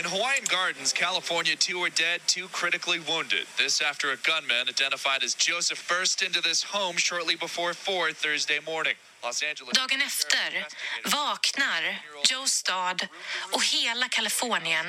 In Hawaiian Gardens, California, two are dead, two critically wounded. This after a gunman identified as Joseph burst into this home shortly before 4 Thursday morning. Los Angeles. Dagen efter vaknar Joe stad och hela Kalifornien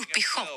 upp i chock.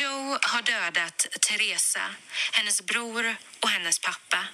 Joe har dödat Teresa, hennes bror och hennes pappa.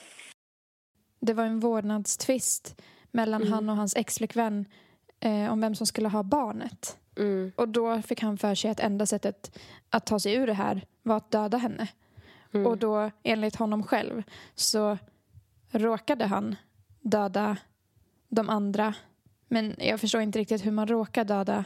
Det var en vårdnadstvist mellan han och hans ex-flickvän eh, om vem som skulle ha barnet. Mm. Och då fick han för sig att enda sättet att ta sig ur det här var att döda henne. Mm. Och då, enligt honom själv, så råkade han döda de andra. Men jag förstår inte riktigt hur man råkar döda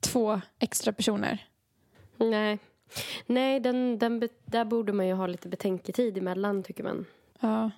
två extra personer. Nej, Nej den, den, där borde man ju ha lite betänketid emellan tycker man. Ja.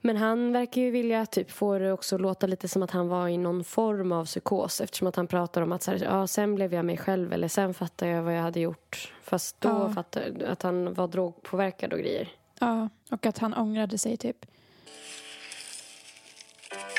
Men han verkar ju vilja typ få det också låta lite som att han var i någon form av psykos eftersom att han pratar om att så här, ja, sen blev jag mig själv eller sen fattade jag vad jag hade gjort. Fast då Ja. fattade jag att han var drogpåverkad och grejer. ja, och att han ångrade sig typ.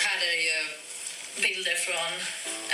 Här är ju bilder från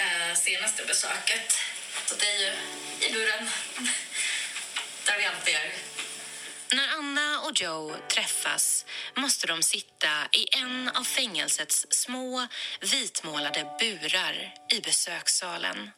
eh, senaste besöket. Så det är ju i buren där vi alltid är. När Anna och Joe träffas måste de sitta i en av fängelsets små vitmålade burar i besökssalen.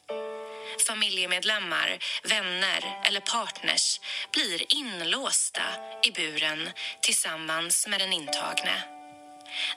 Familjemedlemmar, vänner eller partners blir inlåsta i buren tillsammans med den intagne.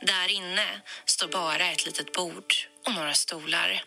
Där inne står bara ett litet bord och några stolar.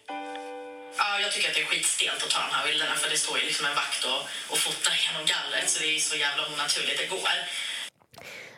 Ja, jag tycker att det är skitstelt att ta de här bilderna för det står ju liksom en vakt och, och fotar genom gallret så det är så jävla onaturligt det går.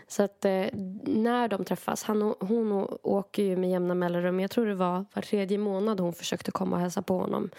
Så att eh, när de träffas, han och, hon åker ju med jämna mellanrum. Jag tror det var var tredje månad hon försökte komma och hälsa på honom.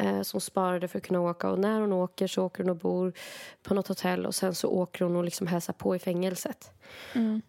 Eh, som sparade för att kunna åka. Och när hon åker så åker hon och bor på något hotell och sen så åker hon och liksom hälsar på i fängelset.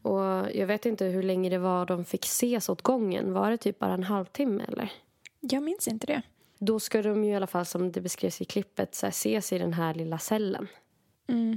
Och jag vet inte hur länge det var de fick ses åt gången. Var det typ bara en halvtimme eller? Jag minns inte det. Då ska de ju i alla fall som det beskrevs i klippet så här, ses i den här lilla cellen.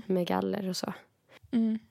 Med galler och så.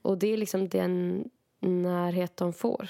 Och det är liksom den närhet de får.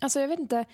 Alltså jag vet inte.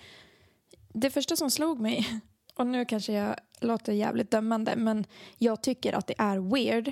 Det första som slog mig, och nu kanske jag låter jävligt dömande, men jag tycker att det är weird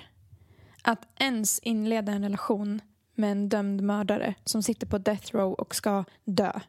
att ens inleda en relation med en dömd mördare som sitter på death row och ska dö.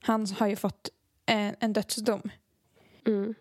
Han har ju fått en, en dödsdom. Mm.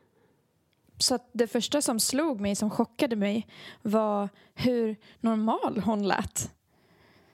Så det första som slog mig, som chockade mig, var hur normal hon lät.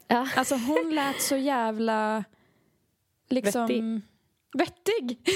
Ja. Alltså hon lät så jävla liksom vettig.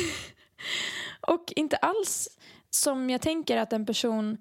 och inte alls som jag tänker att en person...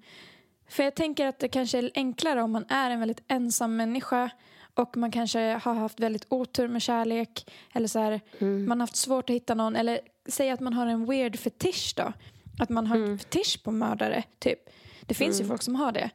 För jag tänker att det kanske är enklare om man är en väldigt ensam människa och man kanske har haft väldigt otur med kärlek eller så här, man har haft svårt att hitta någon eller säg att man har en weird fetisch då. Att man har en fetisch på mördare, typ. Det finns ju folk som har det.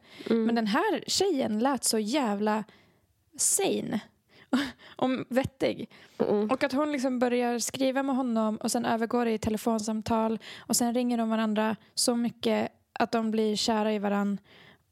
Men den här tjejen lät så jävla sane och vettig. Och att hon liksom börjar skriva med honom och sen övergår det i telefonsamtal och sen ringer de varandra så mycket att de blir kära i varann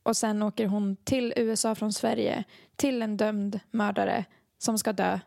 och sen åker hon till USA från Sverige till en dömd mördare som ska dö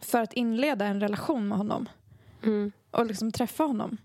för att inleda en relation med honom Mm. och liksom träffa honom.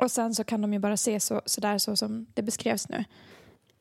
Och sen så kan de ju bara se så, så där så som det beskrevs nu.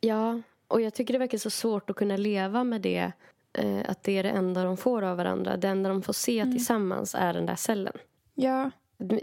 Ja, och jag tycker det verkar så svårt att kunna leva med det. Eh, att det är det enda de får av varandra. Det enda de får se tillsammans är den där cellen. Ja,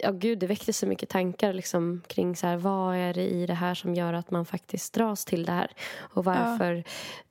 Ja, gud, det väckte så mycket tankar liksom, kring så här, vad är det i det här som gör att man faktiskt dras till det här. Och varför,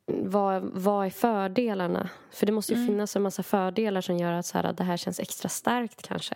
vad, vad är fördelarna? För det måste ju finnas en massa fördelar som gör att så här, att det här känns extra starkt kanske.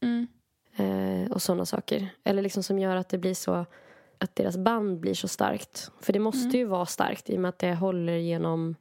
Mm. Eh, och sådana saker. Eller liksom som gör att det blir så att deras band blir så starkt. För det måste ju vara starkt i och med att det håller genom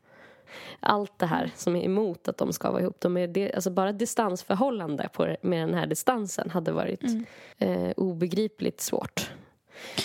allt det här som är emot att de ska vara ihop. De är det, alltså bara distansförhållande på, med den här distansen hade varit eh, obegripligt svårt.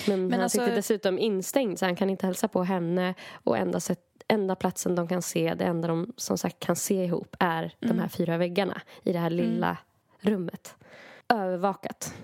Men, Men han alltså- sitter dessutom instängd så han kan inte hälsa på henne och enda, sätt, enda platsen de kan se, det enda de som sagt kan se ihop är de här fyra väggarna i det här lilla rummet. Övervakat.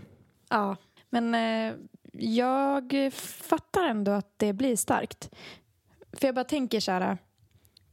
Ja, men eh, jag fattar ändå att det blir starkt. För jag bara tänker så här.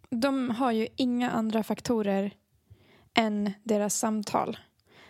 De har ju inga andra faktorer än deras samtal.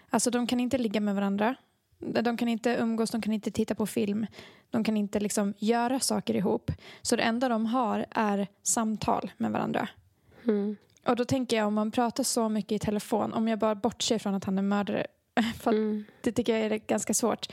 Alltså de kan inte ligga med varandra. De kan inte umgås, de kan inte titta på film. De kan inte liksom göra saker ihop. Så det enda de har är samtal med varandra. Mm. Och då tänker jag om man pratar så mycket i telefon, om jag bara bortser från att han är mördare, för Mm. det tycker jag är ganska svårt.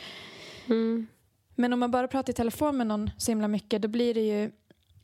Mm. Men om man bara pratar i telefon med någon så himla mycket då blir det ju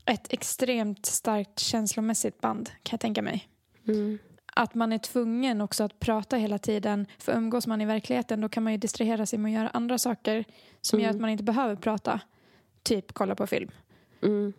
ett extremt starkt känslomässigt band kan jag tänka mig. Mm. att man är tvungen också att prata hela tiden. För umgås man i verkligheten då kan man ju distrahera sig med att göra andra saker som gör att man inte behöver prata. Typ kolla på film. Mm.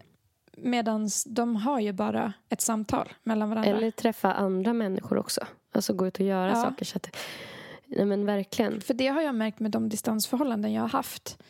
Medan de har ju bara ett samtal mellan varandra. Eller träffa andra människor också. Alltså gå ut och göra Ja. saker. Så att, nej men verkligen. För det har jag märkt med de distansförhållanden jag har haft.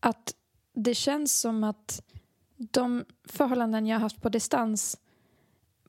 Att det känns som att de förhållanden jag har haft på distans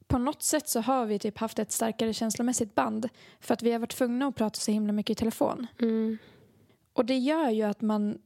på något sätt så har vi typ haft ett starkare känslomässigt band för att vi har varit tvungna att prata så himla mycket i telefon. Mm. Och det gör ju att man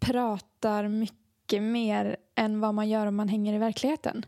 pratar mycket mer än vad man gör om man hänger i verkligheten.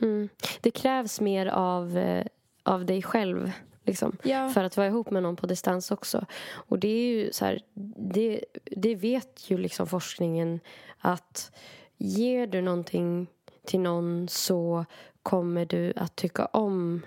Mm. Det krävs mer av, eh, av dig själv. Liksom, Ja. För att vara ihop med någon på distans också. Och det är ju så här, det, det vet ju liksom forskningen att ger du någonting till någon så kommer du att tycka om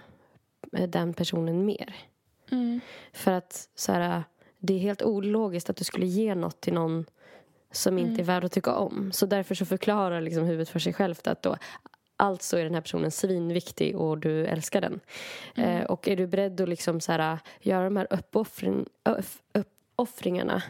eh, den personen mer. Mm. För att så här, det är helt ologiskt att du skulle ge något till någon som inte är värd att tycka om. Så därför så förklarar liksom huvudet för sig självt att då Alltså är den här personen svinviktig och du älskar den. Eh, och är du beredd att liksom så här, göra de här uppoffring, upp, uppoffringarna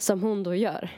som hon då gör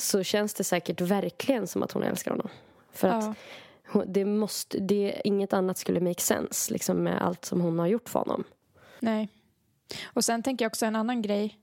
så känns det säkert verkligen som att hon älskar honom. För att Ja. hon, det måste, det, inget annat skulle make sense liksom, med allt som hon har gjort för honom. Nej. Och sen tänker jag också en annan grej.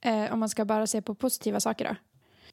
Eh, om man ska bara se på positiva saker då.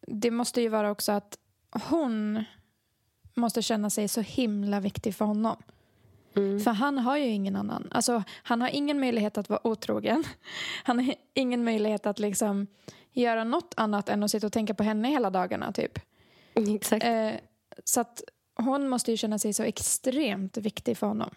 Det måste ju vara också att hon måste känna sig så himla viktig för honom. För han har ju ingen annan. Alltså, han har ingen möjlighet att vara otrogen. Han har ingen möjlighet att liksom göra något annat än att sitta och tänka på henne hela dagarna. typ. Exakt. Eh, så att hon måste ju känna sig så extremt viktig för honom.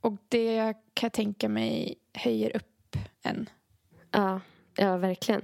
Och det kan jag tänka mig höjer upp en. Ja, ja, verkligen.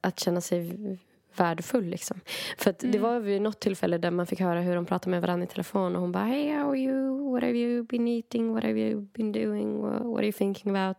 Att känna sig värdefull liksom. För att det var vid något tillfälle där man fick höra hur de pratade med varandra i telefon och hon bara Hey, how are you? What have you been eating? What have you been doing? What, what are you thinking about?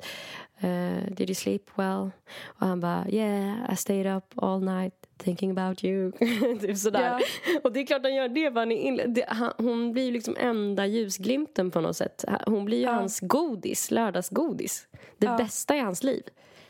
Uh, did you sleep well? Och han bara Yeah, I stayed up all night thinking about you. typ sådär. Och det är klart han gör det. Han är inle- det han, hon blir ju liksom enda ljusglimten på något sätt. Hon blir ju hans godis, lördagsgodis. Det Ja. bästa i hans liv.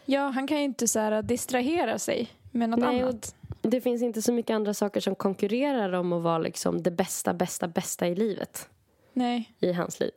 Ja, han kan ju inte så här distrahera sig med något Nej, annat. Det finns inte så mycket andra saker som konkurrerar om att vara liksom det bästa, bästa, bästa i livet. Nej, I hans liv.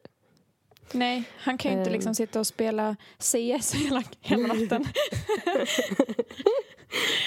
nej, han kan ju inte Ehm. liksom sitta och spela CS hela, hela natten.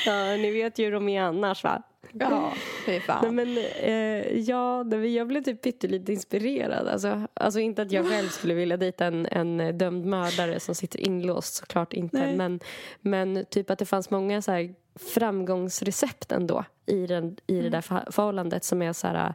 Ja, ni vet ju hur de är annars va? ja, fy Nej, fan. men, eh, ja, nej, jag blev typ pyttelite inspirerad. Alltså, alltså inte att jag själv skulle vilja dejta en, en dömd mördare som sitter inlåst, såklart inte. Nej. Men, men typ att det fanns många så här framgångsrecept ändå i, den, i det där för, förhållandet som är så här,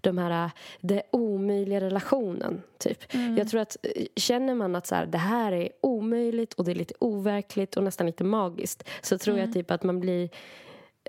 de här, det omöjliga relationen. Typ. Jag tror att känner man att så här, det här är omöjligt och det är lite overkligt och nästan lite magiskt så tror jag typ att man blir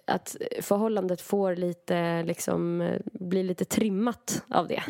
att förhållandet får lite liksom eh, bli lite trimmat av det.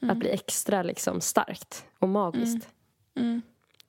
Att bli extra liksom starkt och magiskt.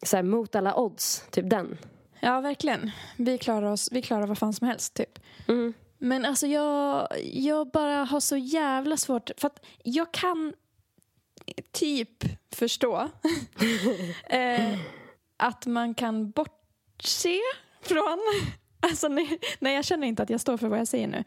Så här, mot alla odds, typ den. Ja, verkligen. Vi klarar, oss, vi klarar vad fan som helst, typ. Mm. Men alltså jag, jag bara har så jävla svårt, för att jag kan typ förstå eh, att man kan bortse från Alltså nej, nej, jag känner inte att jag står för vad jag säger nu.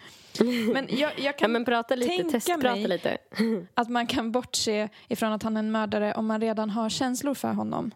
Men jag, jag Ja, kan men prata lite, tänka testprata mig lite. att man kan bortse ifrån att han är en mördare om man redan har känslor för honom.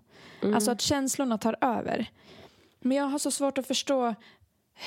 Alltså att känslorna tar över. Men jag har så svårt att förstå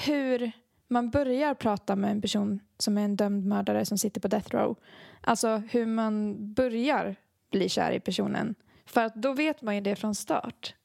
hur man börjar prata med en person som är en dömd mördare som sitter på death row. Alltså hur man börjar bli kär i personen. För att då vet man ju det från start.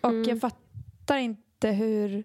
Och jag fattar inte hur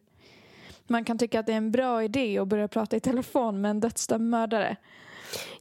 man kan tycka att det är en bra idé att börja prata i telefon med en dödsdömd mördare.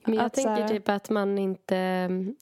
Men jag Att tänker här- typ att man inte mm,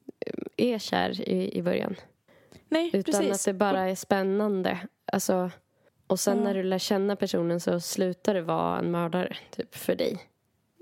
är kär i, i början. Nej, Utan precis. att det bara är spännande. Alltså, och sen Ja. när du lär känna personen så slutar det vara en mördare typ, för dig.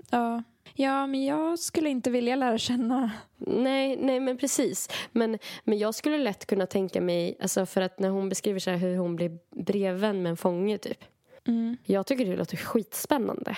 Ja. ja, men jag skulle inte vilja lära känna... Nej, nej men precis. Men, men jag skulle lätt kunna tänka mig, alltså för att när hon beskriver så här hur hon blir brevvän med en fånge typ. Mm. Jag tycker det låter skitspännande.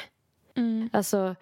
Mm. Alltså,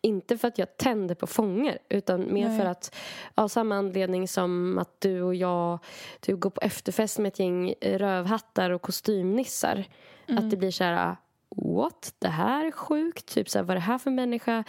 inte för att jag tänder på fångar utan mer Nej. för att av samma anledning som att du och jag du går på efterfest med ett gäng rövhattar och kostymnissar. Att det blir så här what? Det här är sjukt. Typ så här, vad är det här för människa?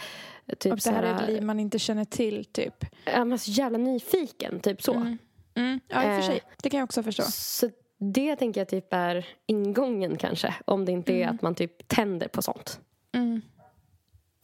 Typ Och det så här är ett liv man inte känner till, typ. Ja, men så jävla nyfiken, typ så. Mm. Mm. Ja, i och för Eh, sig. Det kan jag också förstå. Så det tänker jag typ är ingången kanske. Om det inte är att man typ tänder på sånt. Mm.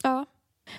Ja.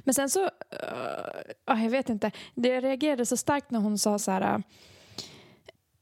Men sen så, uh, jag vet inte. Det jag reagerade så starkt när hon sa så här... uh,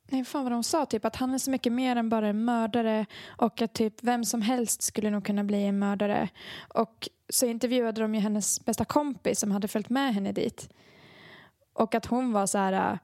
Nej, fan vad hon sa, typ att han är så mycket mer än bara en mördare och att typ vem som helst skulle nog kunna bli en mördare. Och så intervjuade de ju hennes bästa kompis som hade följt med henne dit. Och att hon var så här... uh,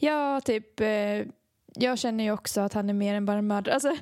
Ja, typ jag känner ju också att han är mer än bara en mördare. Alltså,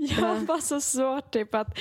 jag Ja. har bara så svårt typ att...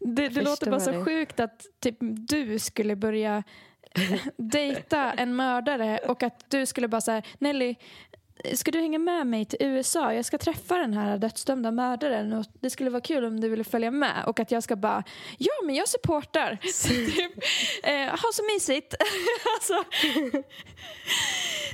Det, det låter bara så det. sjukt att typ du skulle börja dejta en mördare och att du skulle bara säga Nelly, ska du hänga med mig till USA? Jag ska träffa den här dödsdömda mördaren och det skulle vara kul om du ville följa med. Och att jag ska bara, ja men jag supportar. typ, eh, ha så mysigt. alltså,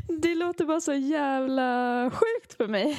det låter bara så jävla sjukt för mig.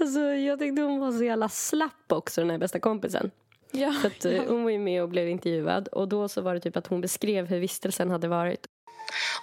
Alltså, jag tyckte hon var så jävla slapp också, den här bästa kompisen. Ja, För att, eh, hon var ju med och blev intervjuad. Och då så var det typ att hon beskrev hur vistelsen hade varit.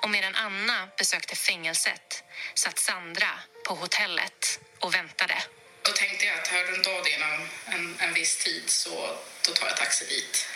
Och medan Anna besökte fängelset satt Sandra på hotellet och väntade. Då tänkte jag att hör du inte av dig inom en, en viss tid så då tar jag taxi dit.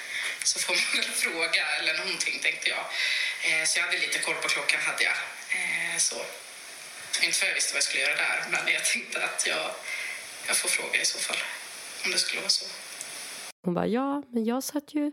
Så får man väl fråga eller någonting tänkte jag. Eh, så jag hade lite koll på klockan hade jag. Eh, så. Inte för jag visste vad jag skulle göra där men jag tänkte att jag, jag får fråga i så fall. Om det skulle vara så. Hon bara, ja, men jag satt ju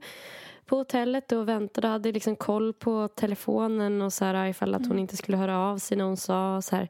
på hotellet och väntade och hade liksom koll på telefonen och så här, ifall att hon inte skulle höra av sig när hon sa så här.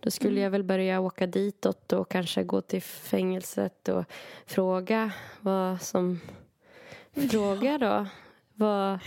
Då skulle jag väl börja åka ditåt och kanske gå till fängelset och fråga vad som... Fråga då? Vad...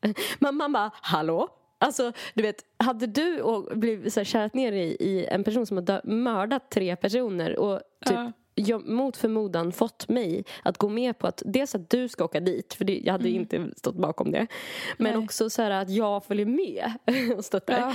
Men man bara, hallå? Alltså, du vet, hade du blivit så här, kärat ner i, i en person som har mördat tre personer och typ Ja. Jag, mot förmodan fått mig att gå med på att dels att du ska åka dit, för det, jag hade inte stått bakom det. Men Nej. också så här att jag följer med och stöttar. Ja.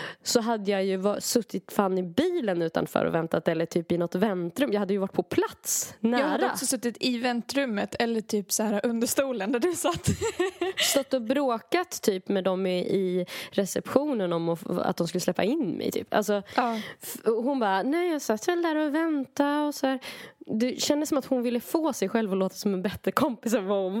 Så hade jag ju var, suttit fan i bilen utanför och väntat eller typ i något väntrum. Jag hade ju varit på plats, nära. Jag hade också suttit i väntrummet eller typ så här under stolen där du satt. Stått och bråkat typ med dem i, i receptionen om att, att de skulle släppa in mig. Typ. Alltså, Ja. hon bara, nej jag satt väl där och väntade och så här. Det kändes som att hon ville få sig själv att låta som en bättre kompis än vad hon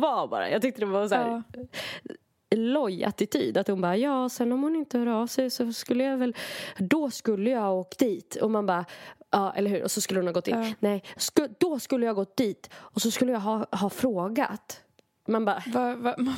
var bara. Jag tyckte det var så här, Ja. loj attityd. Att hon bara, ja sen om hon inte hör av sig så skulle jag väl, då skulle jag ha åkt dit. Och man bara, ja eller hur. Och så skulle hon ha gått in. Ja. Nej, sku, då skulle jag ha gått dit. Och så skulle jag ha, ha frågat. Man bara, Va, va, man,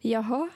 jaha?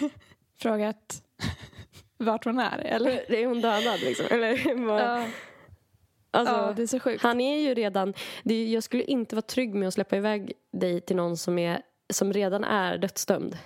Frågat vart hon är, eller? är hon dödad liksom? Eller vad? Ja, Alltså, ja, det är så sjukt. Han är ju redan... Det, jag skulle inte vara trygg med att släppa iväg dig till någon som, är, som redan är dödsdömd.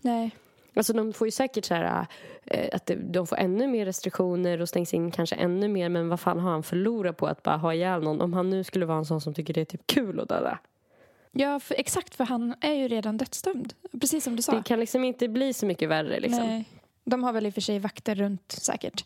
Nej. Alltså de får ju säkert så här, eh, att de får ännu mer restriktioner och stängs in kanske ännu mer. Men vad fan har han förlorat på att bara ha ihjäl någon? Om han nu skulle vara en sån som tycker det är typ kul att döda. Ja, för, exakt, för han är ju redan dödsdömd. Precis som du sa. Det kan liksom inte bli så mycket värre liksom. Nej. De har väl i och för sig vakter runt säkert.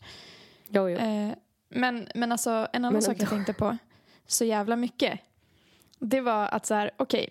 Jo, jo. Eh, men, men alltså, en annan Men sak jag tänkte på så jävla mycket. Det var att så här, okej.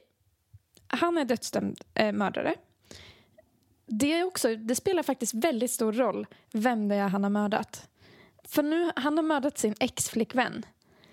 han är dödsdömd eh, mördare. Det, är också, det spelar faktiskt väldigt stor roll vem det är han har mördat. För nu, han har mördat sin ex-flickvän.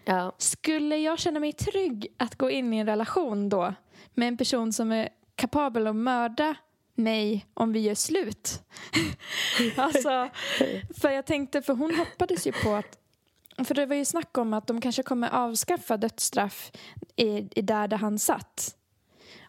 Ja. Skulle jag känna mig trygg att gå in i en relation då med en person som är kapabel att mörda mig om vi gör slut? alltså, för jag tänkte, för hon hoppades ju på att för det var ju snack om att de kanske kommer avskaffa dödsstraff i, i där, där han satt.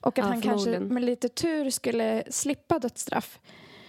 Och att Ja, han kanske med lite tur skulle slippa dödsstraff.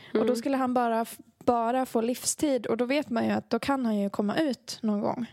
Och Mm. då skulle han bara, bara få livstid och då vet man ju att då kan han ju komma ut någon gång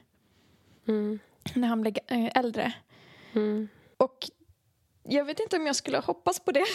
Mm. när han blir eh, äldre. Mm. Och jag vet inte om jag skulle hoppas på det.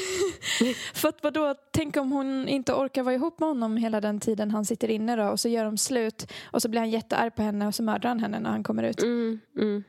För att vadå, tänk om hon inte orkar vara ihop med honom hela den tiden han sitter inne då och så gör de slut och så blir han jättearg på henne och så mördar han henne när han kommer ut. Mm, mm.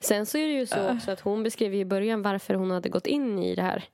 Sen så är det ju så Äh. också att hon beskrev i början varför hon hade gått in i det här.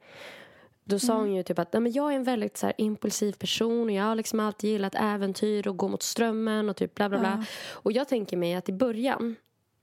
Då sa hon ju typ att Nej, men jag är en väldigt så här, impulsiv person och jag har liksom alltid gillat äventyr och gå mot strömmen och typ bla bla bla. Och jag tänker mig att i början,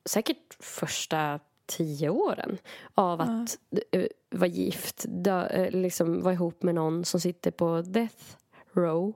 säkert första tio åren av att uh, vara gift, dö, uh, liksom vara ihop med någon som sitter på death row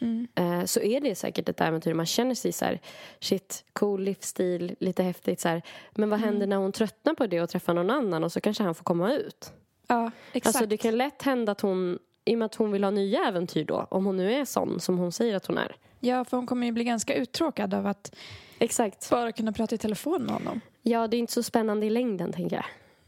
Mm. uh, så är det säkert ett äventyr. Man känner sig så här, shit, cool livsstil, lite häftigt så här. Men vad händer när hon tröttnar på det och träffar någon annan och så kanske han får komma ut? Ja, exakt. Alltså det kan lätt hända att hon, i och med att hon vill ha nya äventyr då, om hon nu är sån som hon säger att hon är. Ja, för hon kommer ju bli ganska uttråkad av att Exakt. bara kunna prata i telefon med honom. Ja, det är inte så spännande i längden, tänker jag.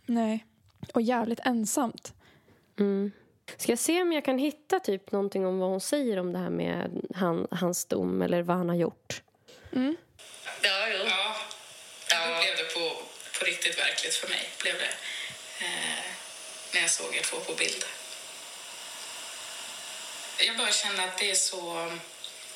Nej. Och jävligt ensamt. Mm. Ska jag se om jag kan hitta typ någonting om vad hon säger om det här med han, hans dom eller vad han har gjort? Mm. Ja, jo. Ja, då blev det på, på riktigt verkligt för mig. Blev det. Eh, när jag såg er två på bild. Jag bara känner att det är så,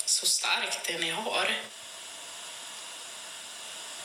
så starkt det ni har.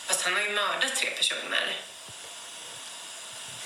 Fast han har ju mördat tre personer.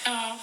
Ja.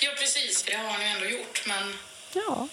Ja, precis. Det har han ju ändå gjort, men... Ja.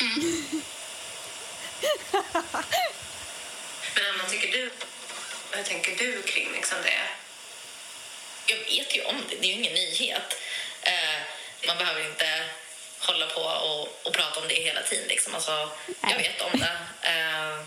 Men Anna, tycker du... Vad tänker du kring liksom det? Jag vet ju om det. Det är ju ingen nyhet. Eh, man behöver inte hålla på och, och prata om det hela tiden. Liksom. Alltså, jag vet om det. Eh,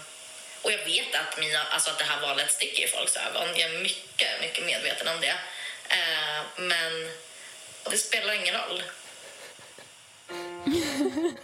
och jag vet att, mina, alltså att det här valet sticker i folks ögon. Jag är mycket, mycket medveten om det. Eh, men det spelar ingen roll.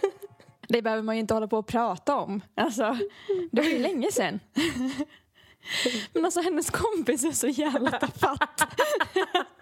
Det behöver man ju inte hålla på och prata om. Alltså, det var ju länge sedan. Men alltså hennes kompis är så jävla tafatt.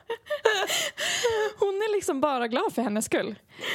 Hon är liksom bara glad för hennes skull.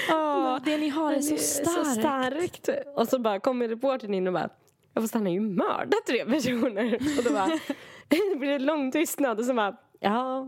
Åh, det ni har är så starkt. starkt. Och så bara kommer reportern in och bara Ja, fast han har ju mördat tre personer. Och då bara, det blir en lång tystnad och så bara, ja,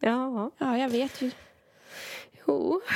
ja, Ja, jag vet ju. jo.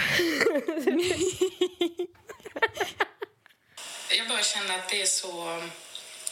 Jag bara känner att det är så,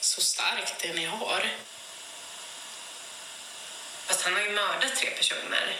så starkt det ni har. Fast han har ju mördat tre personer.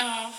Ja.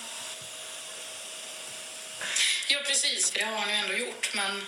Ja, precis. Det har han ju ändå gjort, men...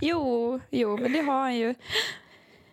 Jo, jo, men det har han ju.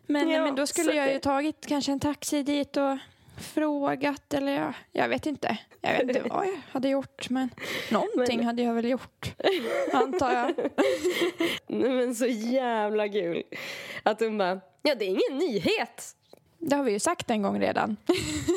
Men, Ja, men då skulle jag ju det- tagit kanske en taxi dit och frågat eller jag, jag vet inte. Jag vet inte vad jag hade gjort men någonting hade jag väl gjort. Antar jag. Nej, men så jävla kul. Att hon bara, ja det är ingen nyhet. Det har vi ju sagt en gång redan.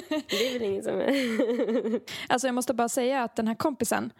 Det är väl ingen som är... Alltså jag måste bara säga att den här kompisen,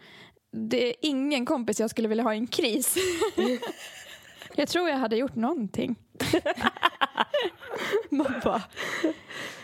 det är ingen kompis jag skulle vilja ha i en kris. Jag tror jag hade gjort någonting. Man bara,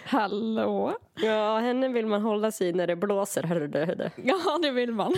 hallå? Ja, henne vill man hålla sig i när det blåser, hörru du. Ja, det vill man.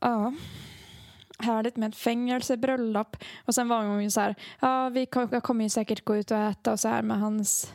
ja. Härligt med ett fängelsebröllop. Och sen var hon ju så här, ja vi jag kommer ju säkert gå ut och äta och så här med hans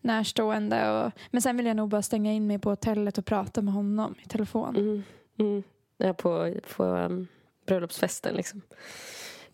närstående. Och, men sen vill jag nog bara stänga in mig på hotellet och prata med honom i telefon. Mm, mm. Ja, på, på um, bröllopsfesten liksom.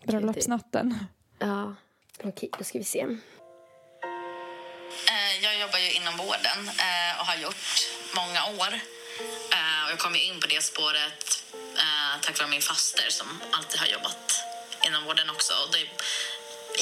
Bröllopsnatten. Ja, okej, då ska vi se. Eh, Jag jobbar ju inom vården eh, och har gjort många år. Eh, Och jag kom in på det spåret tack vare min faster som alltid har jobbat inom vården också. Och det,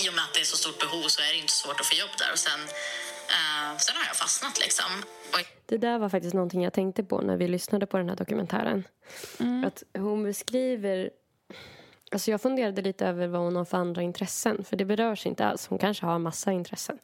I och med att det är så stort behov så är det inte svårt att få jobb där. Och sen, eh, sen har jag fastnat liksom. Och Det där var faktiskt någonting jag tänkte på när vi lyssnade på den här dokumentären. Att hon beskriver... Alltså jag funderade lite över vad hon har för andra intressen. För det berörs inte alls. Hon kanske har massa intressen.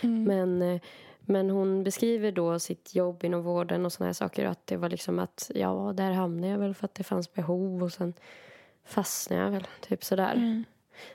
Men, eh, men hon beskriver då sitt jobb inom vården och såna här saker. Att det var liksom att ja, där hamnade jag väl för att det fanns behov. Och sen fastnade jag väl. Typ sådär.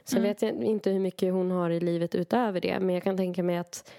Sen vet jag inte hur mycket hon har i livet utöver det. Men jag kan tänka mig att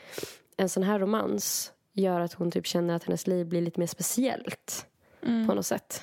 en sån här romans gör att hon typ känner att hennes liv blir lite mer speciellt. På något sätt.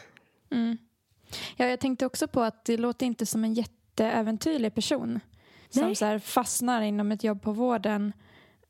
Ja, jag tänkte också på att det låter inte som en jätteäventyrlig person. Som Nej. så här fastnar inom ett jobb på vården.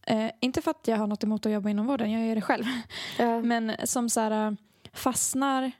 Eh, inte för att jag har något emot att jobba inom vården, jag gör det själv. Ja. Men som så här fastnar...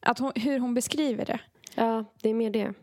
Att hon, hur hon beskriver det. ja, det är mer det.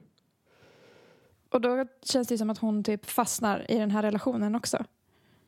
Och då känns det som att hon typ fastnar i den här relationen också.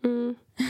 Mm.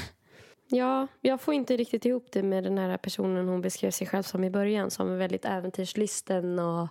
Ja, jag får inte riktigt ihop det med den här personen hon beskrev sig själv som i början. Som väldigt äventyrslysten och,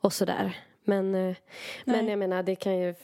och sådär. Men, eh, men jag menar, det kan ju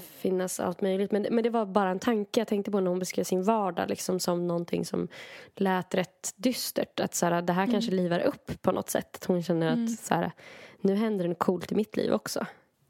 finnas allt möjligt. Men, men det var bara en tanke jag tänkte på när hon beskrev sin vardag liksom som någonting som lät rätt dystert. Att så här, det här kanske livar upp på något sätt. Att hon känner att så här, nu händer det något coolt i mitt liv också.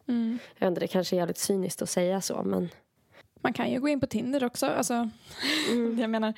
Mm. Jag inte, det kanske är jävligt cyniskt att säga så, men Man kan ju gå in på Tinder också. Alltså, jag menar,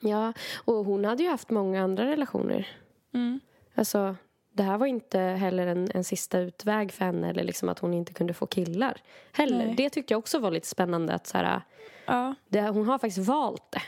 ja. Och hon hade ju haft många andra relationer. mm. Alltså, det här var inte heller en, en sista utväg för henne eller liksom att hon inte kunde få killar. Heller. Nej. Det tyckte jag också var lite spännande. att så här, ja, det, Hon har faktiskt valt det.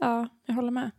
ja, jag håller med.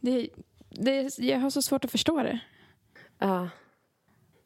Det, det, jag har så svårt att förstå det. Ja.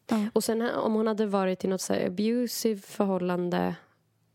Ja. Och sen om hon hade varit i något så här abusive förhållande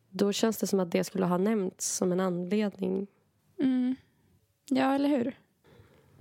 då känns det som att det skulle ha nämnts som en anledning. Mm. Ja, eller hur?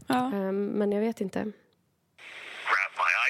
Ja. Ehm, men jag vet inte. Grab my iPod. So I'm in the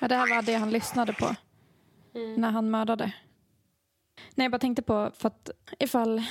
ja, det här var det han lyssnade på när han mördade. Nej, jag bara tänkte på för att ifall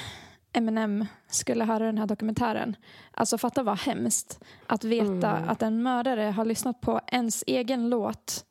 Eminem skulle höra den här dokumentären. Alltså fatta vad hemskt att veta att en mördare har lyssnat på ens egen låt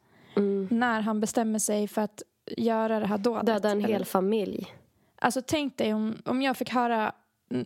när han bestämmer sig för att göra det här dådet. Döda en hel familj. Alltså tänk dig om, om jag fick höra,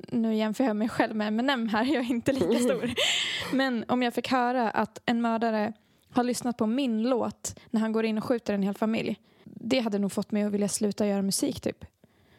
nu jämför jag mig själv med Eminem här, jag är inte lika stor. Men om jag fick höra att en mördare har lyssnat på min låt när han går in och skjuter en hel familj. Det hade nog fått mig att vilja sluta göra musik typ.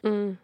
Mm.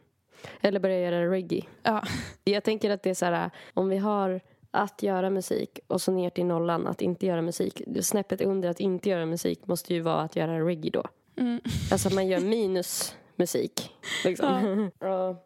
Eller börja göra reggae. Ja, Jag tänker att det är så här, om vi har att göra musik och så ner till nollan att inte göra musik. Snäppet under att inte göra musik måste ju vara att göra reggae då. Mm. Alltså man gör minus musik. Liksom. Ja.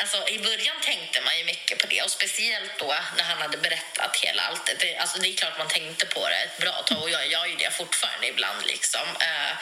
Alltså, I början tänkte man ju mycket på det och speciellt då när han hade berättat hela allt. Det, alltså, det är klart man tänkte på det ett bra tag och jag gör ju det fortfarande ibland. Liksom. Uh,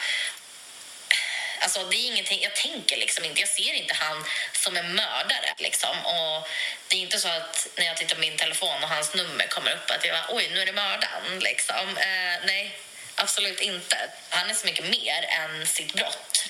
Alltså, det är ingenting, jag tänker liksom inte, jag ser inte han som en mördare. Liksom. Och det är inte så att när jag tittar på min telefon och hans nummer kommer upp att jag bara, oj, nu är det mördaren. Liksom. Eh, nej, absolut inte. Han är så mycket mer än sitt brott.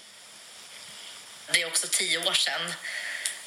Det är också tio år sedan.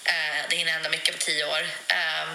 Eh, det hinner hända mycket på tio år. Eh,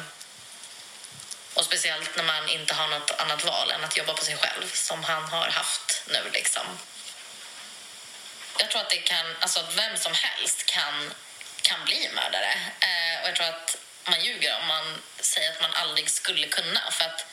och speciellt när man inte har något annat val än att jobba på sig själv som han har haft nu. Liksom. Jag tror att det kan, alltså att vem som helst kan, kan bli mördare. Eh, och jag tror att man ljuger om man säger att man aldrig skulle kunna. För att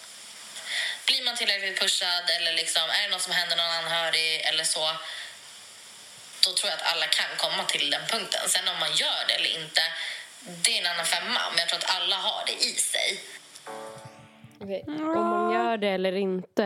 blir man tillräckligt pushad eller liksom, är det något som händer någon anhörig eller så då tror jag att alla kan komma till den punkten. Sen om man gör det eller inte, det är en annan femma. Men jag tror att alla har det i sig. Okej. Om man gör det eller inte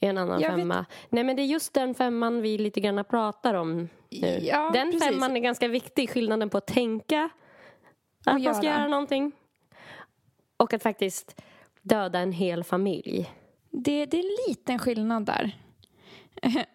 är en annan Jag vet- femma. Nej men det är just den femman vi lite grann pratar om nu. Ja, den precis. femman är ganska viktig. Skillnaden på att tänka att man ska göra. göra någonting och att faktiskt döda en hel familj. det, det är en liten skillnad där.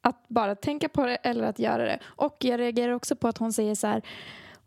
Att bara tänka på det eller att göra det. Och jag reagerar också på att hon säger så här,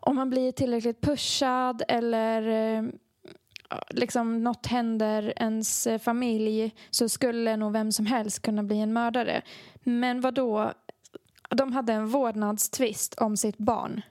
om man blir tillräckligt pushad eller eh, liksom något händer ens familj så skulle nog vem som helst kunna bli en mördare. Men vad då? De hade en vårdnadstvist om sitt barn.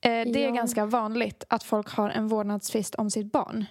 Eh, det är Ja. ganska vanligt att folk har en vårdnadstvist om sitt barn.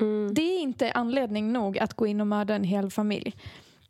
Mm. Det är inte anledning nog att gå in och mörda en hel familj.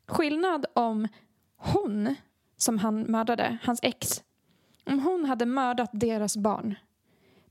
Skillnad om hon som han mördade, hans ex, om hon hade mördat deras barn,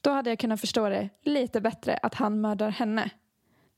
då hade jag kunnat förstå det lite bättre att han mördar henne.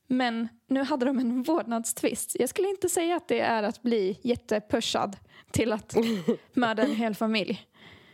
Men nu hade de en vårdnadstvist. Jag skulle inte säga att det är att bli jättepushad till att mörda en hel familj.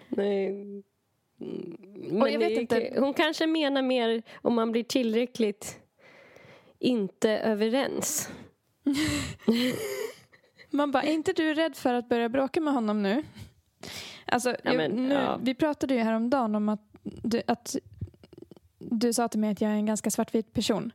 Nej. Men jag vet inte-. Hon kanske menar mer om man blir tillräckligt inte överens. Man bara, är inte du rädd för att börja bråka med honom nu? Alltså, Ja, men, nu, ja. Vi pratade ju häromdagen om att att du sa till mig att jag är en ganska svartvit person.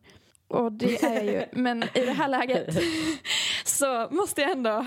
Och det är jag ju. Men i det här läget så måste jag ändå...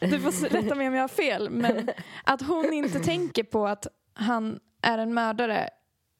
Du får rätta mig om jag har fel. Men att hon inte tänker på att han är en mördare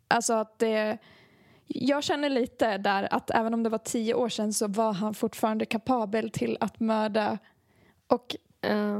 Alltså att det... Jag känner lite där att även om det var tio år sedan så var han fortfarande kapabel till att mörda. Och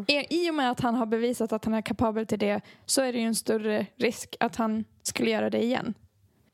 i i och med att han har bevisat att han är kapabel till det så är det ju en större risk att han skulle göra det igen.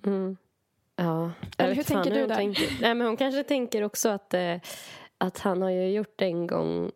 Mm. Ja. Eller hur tänker du hon där? Tänker. Nej, men hon kanske tänker också att, eh, att han har ju gjort det en gång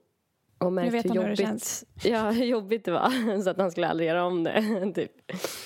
och märkt vet hur han hur det jobbigt, ja, hur jobbigt det var. Så att han skulle aldrig göra om det. typ.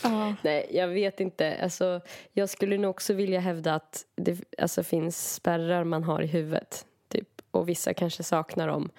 Ja. Nej, jag vet inte. Alltså, jag skulle nog också vilja hävda att det alltså, finns spärrar man har i huvudet. Typ. Och vissa kanske saknar dem.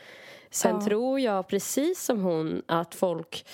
Sen Ja. tror jag, precis som hon, att folk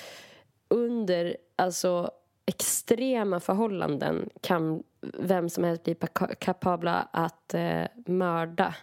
under alltså, extrema förhållanden kan vem som helst bli pa- kapabla att eh, mörda.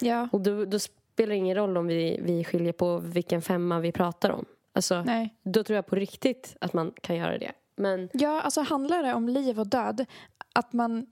ja. Och då, då spelar det ingen roll om vi, vi skiljer på vilken femma vi pratar om. Alltså, Nej. Då tror jag på riktigt att man kan göra det. Men Ja, alltså handlar det om liv och död, att man,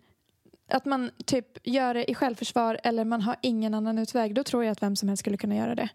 att man typ gör det i självförsvar eller man har ingen annan utväg, då tror jag att vem som helst skulle kunna göra det.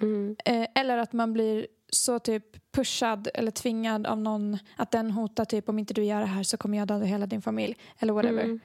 mm, Eh, eller att man blir så typ pushad eller tvingad av någon att den hotar typ om inte du gör det här så kommer jag döda hela din familj eller whatever. mm.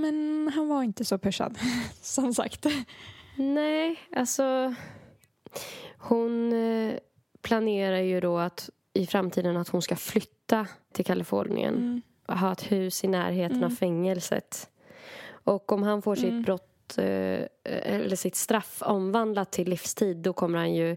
Men han var inte så pushad, som sagt. Nej, alltså... Hon eh, planerar ju då att i framtiden att hon ska flytta till Kalifornien Mm. och ha ett hus i närheten av Mm. fängelset. Och om han får sitt Mm. Brott eh, eller sitt straff omvandlat till livstid då kommer han ju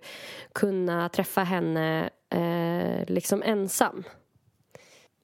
kunna träffa henne eh, liksom ensam.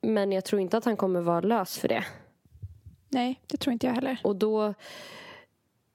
Men jag tror inte att han kommer vara lös för det. Nej, det tror inte jag heller. Och då...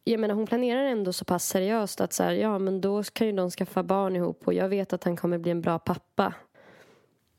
Jag menar, hon planerar ändå så pass seriöst att så här, ja, men då kan ju de skaffa barn ihop och jag vet att han kommer bli en bra pappa.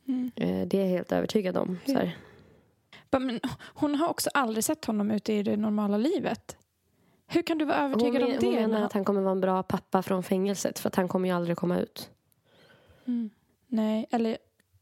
Mm. Eh, Det är jag helt övertygad om. Så här. Men hon har också aldrig sett honom ute i det normala livet. Hur kan du vara Hon, övertygad men, om det? hon menar att han kommer vara en bra pappa från fängelset för att han kommer ju aldrig komma ut. Mm. Nej, eller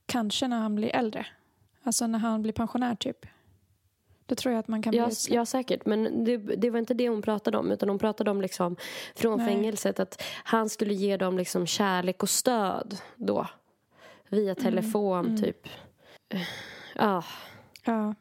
kanske när han blir äldre. Alltså när han blir pensionär typ. Då tror jag att man kan Ja, bli ja säkert. Men det, det var inte det hon pratade om. Utan hon pratade om liksom från Nej. fängelset att han skulle ge dem liksom kärlek och stöd då. Via telefon mm. typ. Eh, Ja. Ja.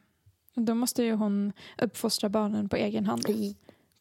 Då måste ju hon uppfostra barnen på egen hand.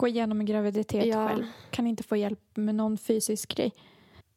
Gå igenom en graviditet Ja. själv. Kan inte få hjälp med någon fysisk grej.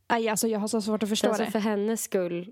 Aj, alltså jag har så svårt att förstå Alltså det. för hennes skull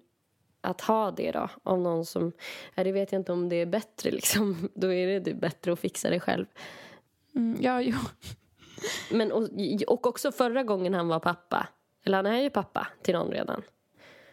att ha det då. Om någon som, det vet jag inte om det är bättre liksom. Då är det typ bättre att fixa det själv. Mm, ja, jo. Men och, och också förra gången han var pappa. Eller han är ju pappa till någon redan.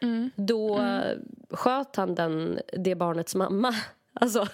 Mm. Då eh, sköt han den, det barnets mamma. Alltså,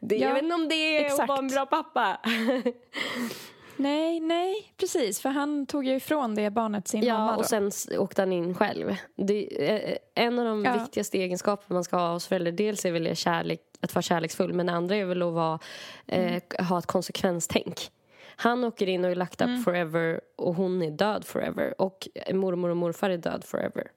det, Ja, jag vet inte om det är att exakt. vara en bra pappa. Nej, nej, precis. För han tog ju ifrån det barnet sin mamma Ja, och sen åkte han in själv. Det eh, en av de Ja. viktigaste egenskaperna man ska ha hos föräldrar. Dels är väl kärlek, att vara kärleksfull, men det andra är väl att vara, eh, ha ett konsekvenstänk. Han åker in och är locked up forever och hon är död forever. Och mormor och morfar är död forever.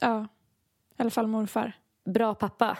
Ja, i alla fall morfar. Bra pappa.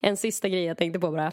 En sista grej jag tänkte på bara.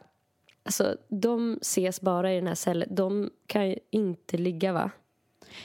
Alltså, de ses bara i den här cellen. De kan ju inte ligga, va?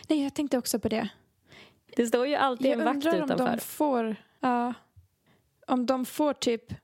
Nej, jag tänkte också på det. Det står ju alltid Jag en vakt undrar om utanför. de får... Ja, om de får typ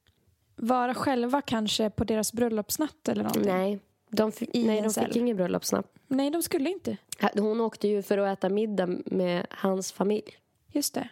vara själva kanske på deras bröllopsnatt eller någonting. Nej, de, nej, de fick ingen bröllopsnapp. Nej, de skulle inte. Hon åkte ju för att äta middag med hans familj. Just det.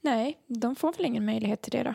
Nej, de får väl ingen möjlighet till det då.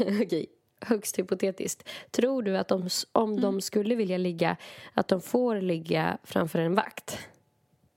Okej, högst hypotetiskt. Tror du att de, om Mm. de skulle vilja ligga, att de får ligga framför en vakt?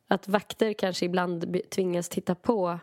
Att vakter kanske ibland tvingas titta på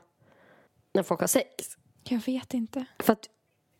när folk har sex? Jag vet inte. För att,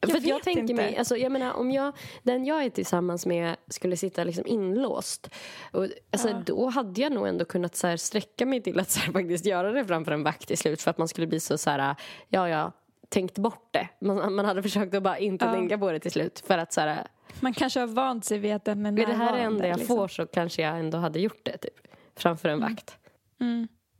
Jag för jag tänker inte. mig, alltså jag menar om jag, den jag är tillsammans med skulle sitta liksom inlåst. Och, alltså, Ja. Då hade jag nog ändå kunnat så här, sträcka mig till att så här, faktiskt göra det framför en vakt till slut. För att man skulle bli så, så här, ja ja, tänkt bort det. Man, man hade försökt att bara inte Ja. tänka på det till slut. För att så här, Man kanske har vant sig vid att den är är det här det närvarande, enda jag liksom. får så kanske jag ändå hade gjort det typ. Framför en vakt. Mm.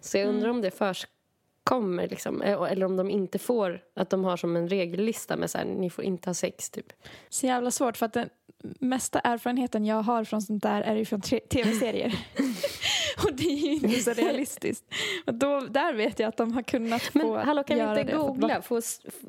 Så jag undrar om det förekommer liksom. eh, Eller om de inte får, att de har som en regellista med så här, ni får inte ha sex typ. Så jävla svårt för att den mesta erfarenheten jag har från sånt där är ju från tv-serier. och det är ju inte så realistiskt. Och då, där vet jag att de har kunnat Men få hallå, kan vi göra inte för att googla? Få,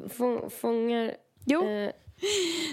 få, fångar... Jo, Eh,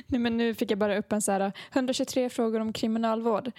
Nej, men nu fick jag bara upp en så här 123 frågor om kriminalvård.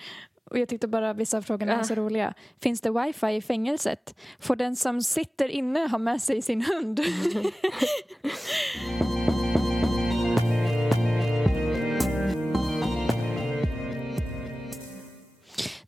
Och jag tyckte bara vissa av frågorna var så roliga. Finns det wifi i fängelset? Får den som sitter inne ha med sig sin hund?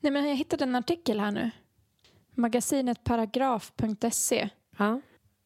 Nej men jag hittade en artikel här nu. Magasinet paragraf.se. Ja.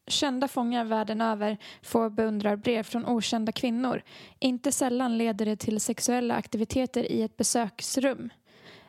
Kända fångar världen över får beundrarbrev från okända kvinnor. Inte sällan leder det till sexuella aktiviteter i ett besöksrum.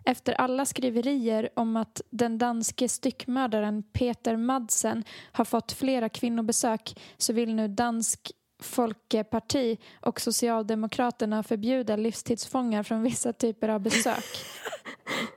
Efter alla skriverier om att den danske styckmördaren Peter Madsen har fått flera kvinnobesök så vill nu Dansk Folkeparti och Socialdemokraterna förbjuda livstidsfångar från vissa typer av besök.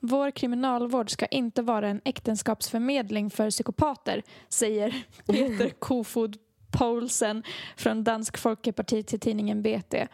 Vår kriminalvård ska inte vara en äktenskapsförmedling för psykopater, säger Peter Kofod Poulsen från Dansk Folkeparti till tidningen BT.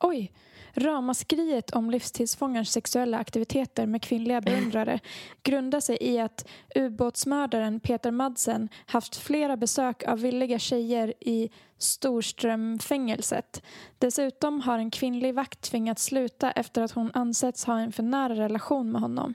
Oj, ramaskriet om livstidsfångars sexuella aktiviteter med kvinnliga beundrare grundar sig i att ubåtsmördaren Peter Madsen haft flera besök av villiga tjejer i Storströmfängelset. Dessutom har en kvinnlig vakt tvingats sluta efter att hon ansetts ha en för nära relation med honom.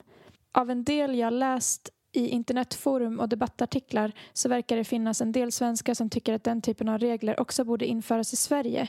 Av en del jag läst i internetforum och debattartiklar så verkar det finnas en del svenskar som tycker att den typen av regler också borde införas i Sverige.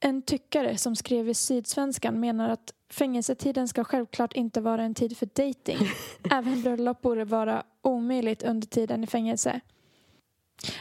En tyckare som skrev i Sydsvenskan menar att fängelsetiden ska självklart inte vara en tid för dating. Även bröllop borde vara omöjligt under tiden i fängelse.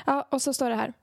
Ja, och så står det här.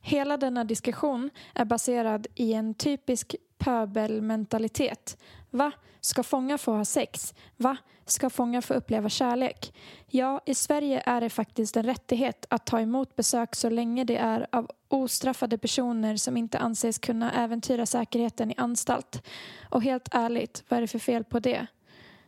Hela denna diskussion är baserad i en typisk pöbelmentalitet. Va? Ska fångar få ha sex? Va? Ska fångar få uppleva kärlek? Ja, i Sverige är det faktiskt en rättighet att ta emot besök så länge det är av ostraffade personer som inte anses kunna äventyra säkerheten i anstalt. Och helt ärligt, vad är det för fel på det?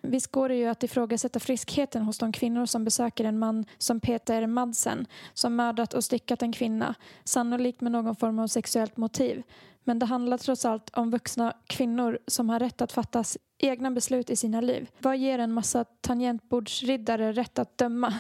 Visst går det ju att ifrågasätta friskheten hos de kvinnor som besöker en man som Peter Madsen som mördat och styckat en kvinna, sannolikt med någon form av sexuellt motiv. Men det handlar trots allt om vuxna kvinnor som har rätt att fatta egna beslut i sina liv. Vad ger en massa tangentbordsriddare rätt att döma?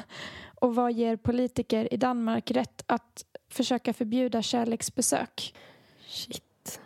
Och vad ger politiker i Danmark rätt att försöka förbjuda kärleksbesök? Shit.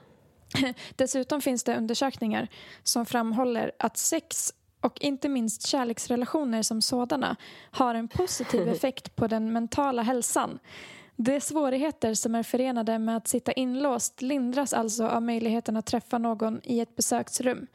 Dessutom finns det undersökningar som framhåller att sex och inte minst kärleksrelationer som sådana har en positiv effekt på den mentala hälsan. De svårigheter som är förenade med att sitta inlåst lindras alltså av möjligheten att träffa någon i ett besöksrum.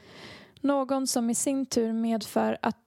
Någon som i sin tur medför att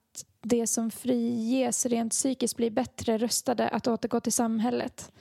de som friges rent psykiskt blir bättre rustade att återgå till samhället.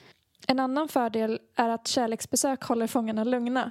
En annan fördel är att kärleksbesök håller fångarna lugna.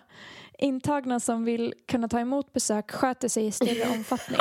Intagna som vill kunna ta emot besök sköter sig i större omfattning.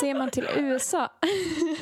Ser man till USA...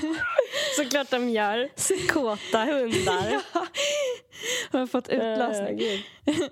Såklart de gör. Kåta hundar. har jag fått utlösning. Uh,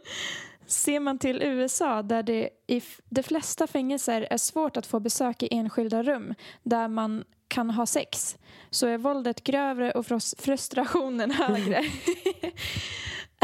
Ser man till USA där det i de flesta fängelser är svårt att få besök i enskilda rum där man kan ha sex så är våldet grövre och frustrationen högre.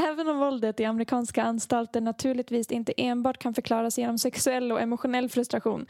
Även om våldet i amerikanska anstalter naturligtvis inte enbart kan förklaras genom sexuell och emotionell frustration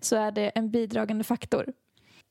så är det en bidragande faktor.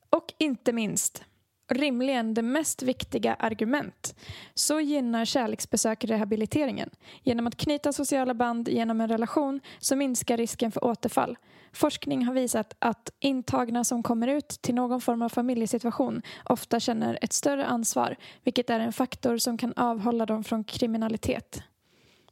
Och inte minst, rimligen det mest viktiga argument, så gynnar kärleksbesök rehabiliteringen. Genom att knyta sociala band genom en relation så minskar risken för återfall. Forskning har visat att intagna som kommer ut till någon form av familjesituation ofta känner ett större ansvar, vilket är en faktor som kan avhålla dem från kriminalitet.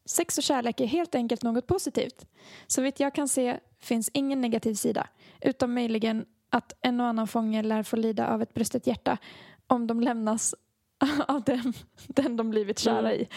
Sex och kärlek är helt enkelt något positivt. Så vitt jag kan se finns ingen negativ sida, utom möjligen att en och annan fånge lär få lida av ett brustet hjärta om de lämnas av den, den de blivit kära i.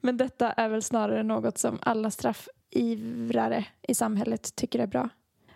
Men detta är väl snarare något som alla straffivrare i samhället tycker är bra.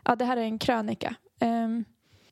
Ja, det här är en krönika. Um,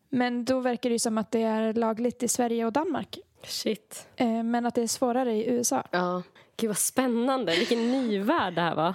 men då verkar det som att det är lagligt i Sverige och Danmark. Shit. Uh, men att det är svårare i USA. Ja. Gud vad spännande. Vilken ny värld det här var.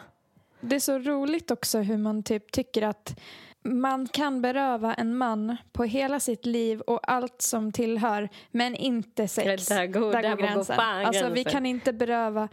Det är så roligt också hur man typ tycker att man kan beröva en man på hela sitt liv och allt som tillhör men inte sex. Där går, där går går gränsen. fan Alltså vi kan inte beröva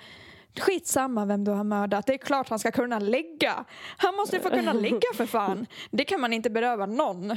Skitsamma vem du har mördat. Det är klart han ska kunna lägga. Han måste få kunna lägga för fan. Det kan man inte beröva någon.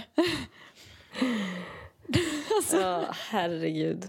alltså, Ja, herregud.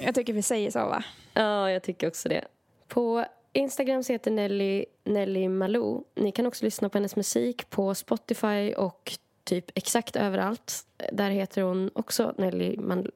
jag tycker vi säger så va? Ja, jag tycker också det. På Instagram så heter Nelly, Nelly Malou. Ni kan också lyssna på hennes musik på Spotify och typ exakt överallt. Där heter hon också Nelly, Mal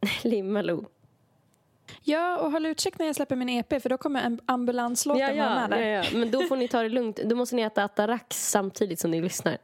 Nelly Malou. Ja, och håll utkik när jag släpper min EP för då kommer en ambulanslåten Ja, vara ja, med ja, där. ja, men då får ni ta det lugnt. Då måste ni äta Atarax samtidigt som ni lyssnar.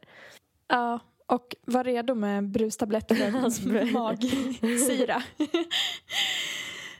Ja, och var redo med brustabletter för magsyra.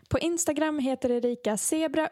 På Instagram heter Erika zebra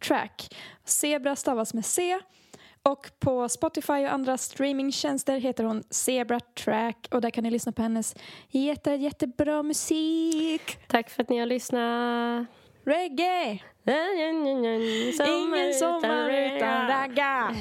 track. Zebra stavas med C. Och på Spotify och andra streamingtjänster heter hon Zebra Track och där kan ni lyssna på hennes jätte, jättebra musik. Tack för att ni har lyssnat. Reggae! Ingen sommar utan ragga.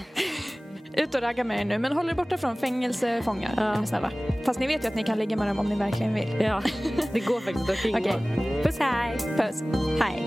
Ut och ragga med er nu, men håll er borta från fängelsefångar. Ja. Är ni snälla. Fast ni vet ju att ni kan ligga med dem om ni verkligen vill. Ja, det går faktiskt att kringgå. Okej. Puss hej! Puss. Hej.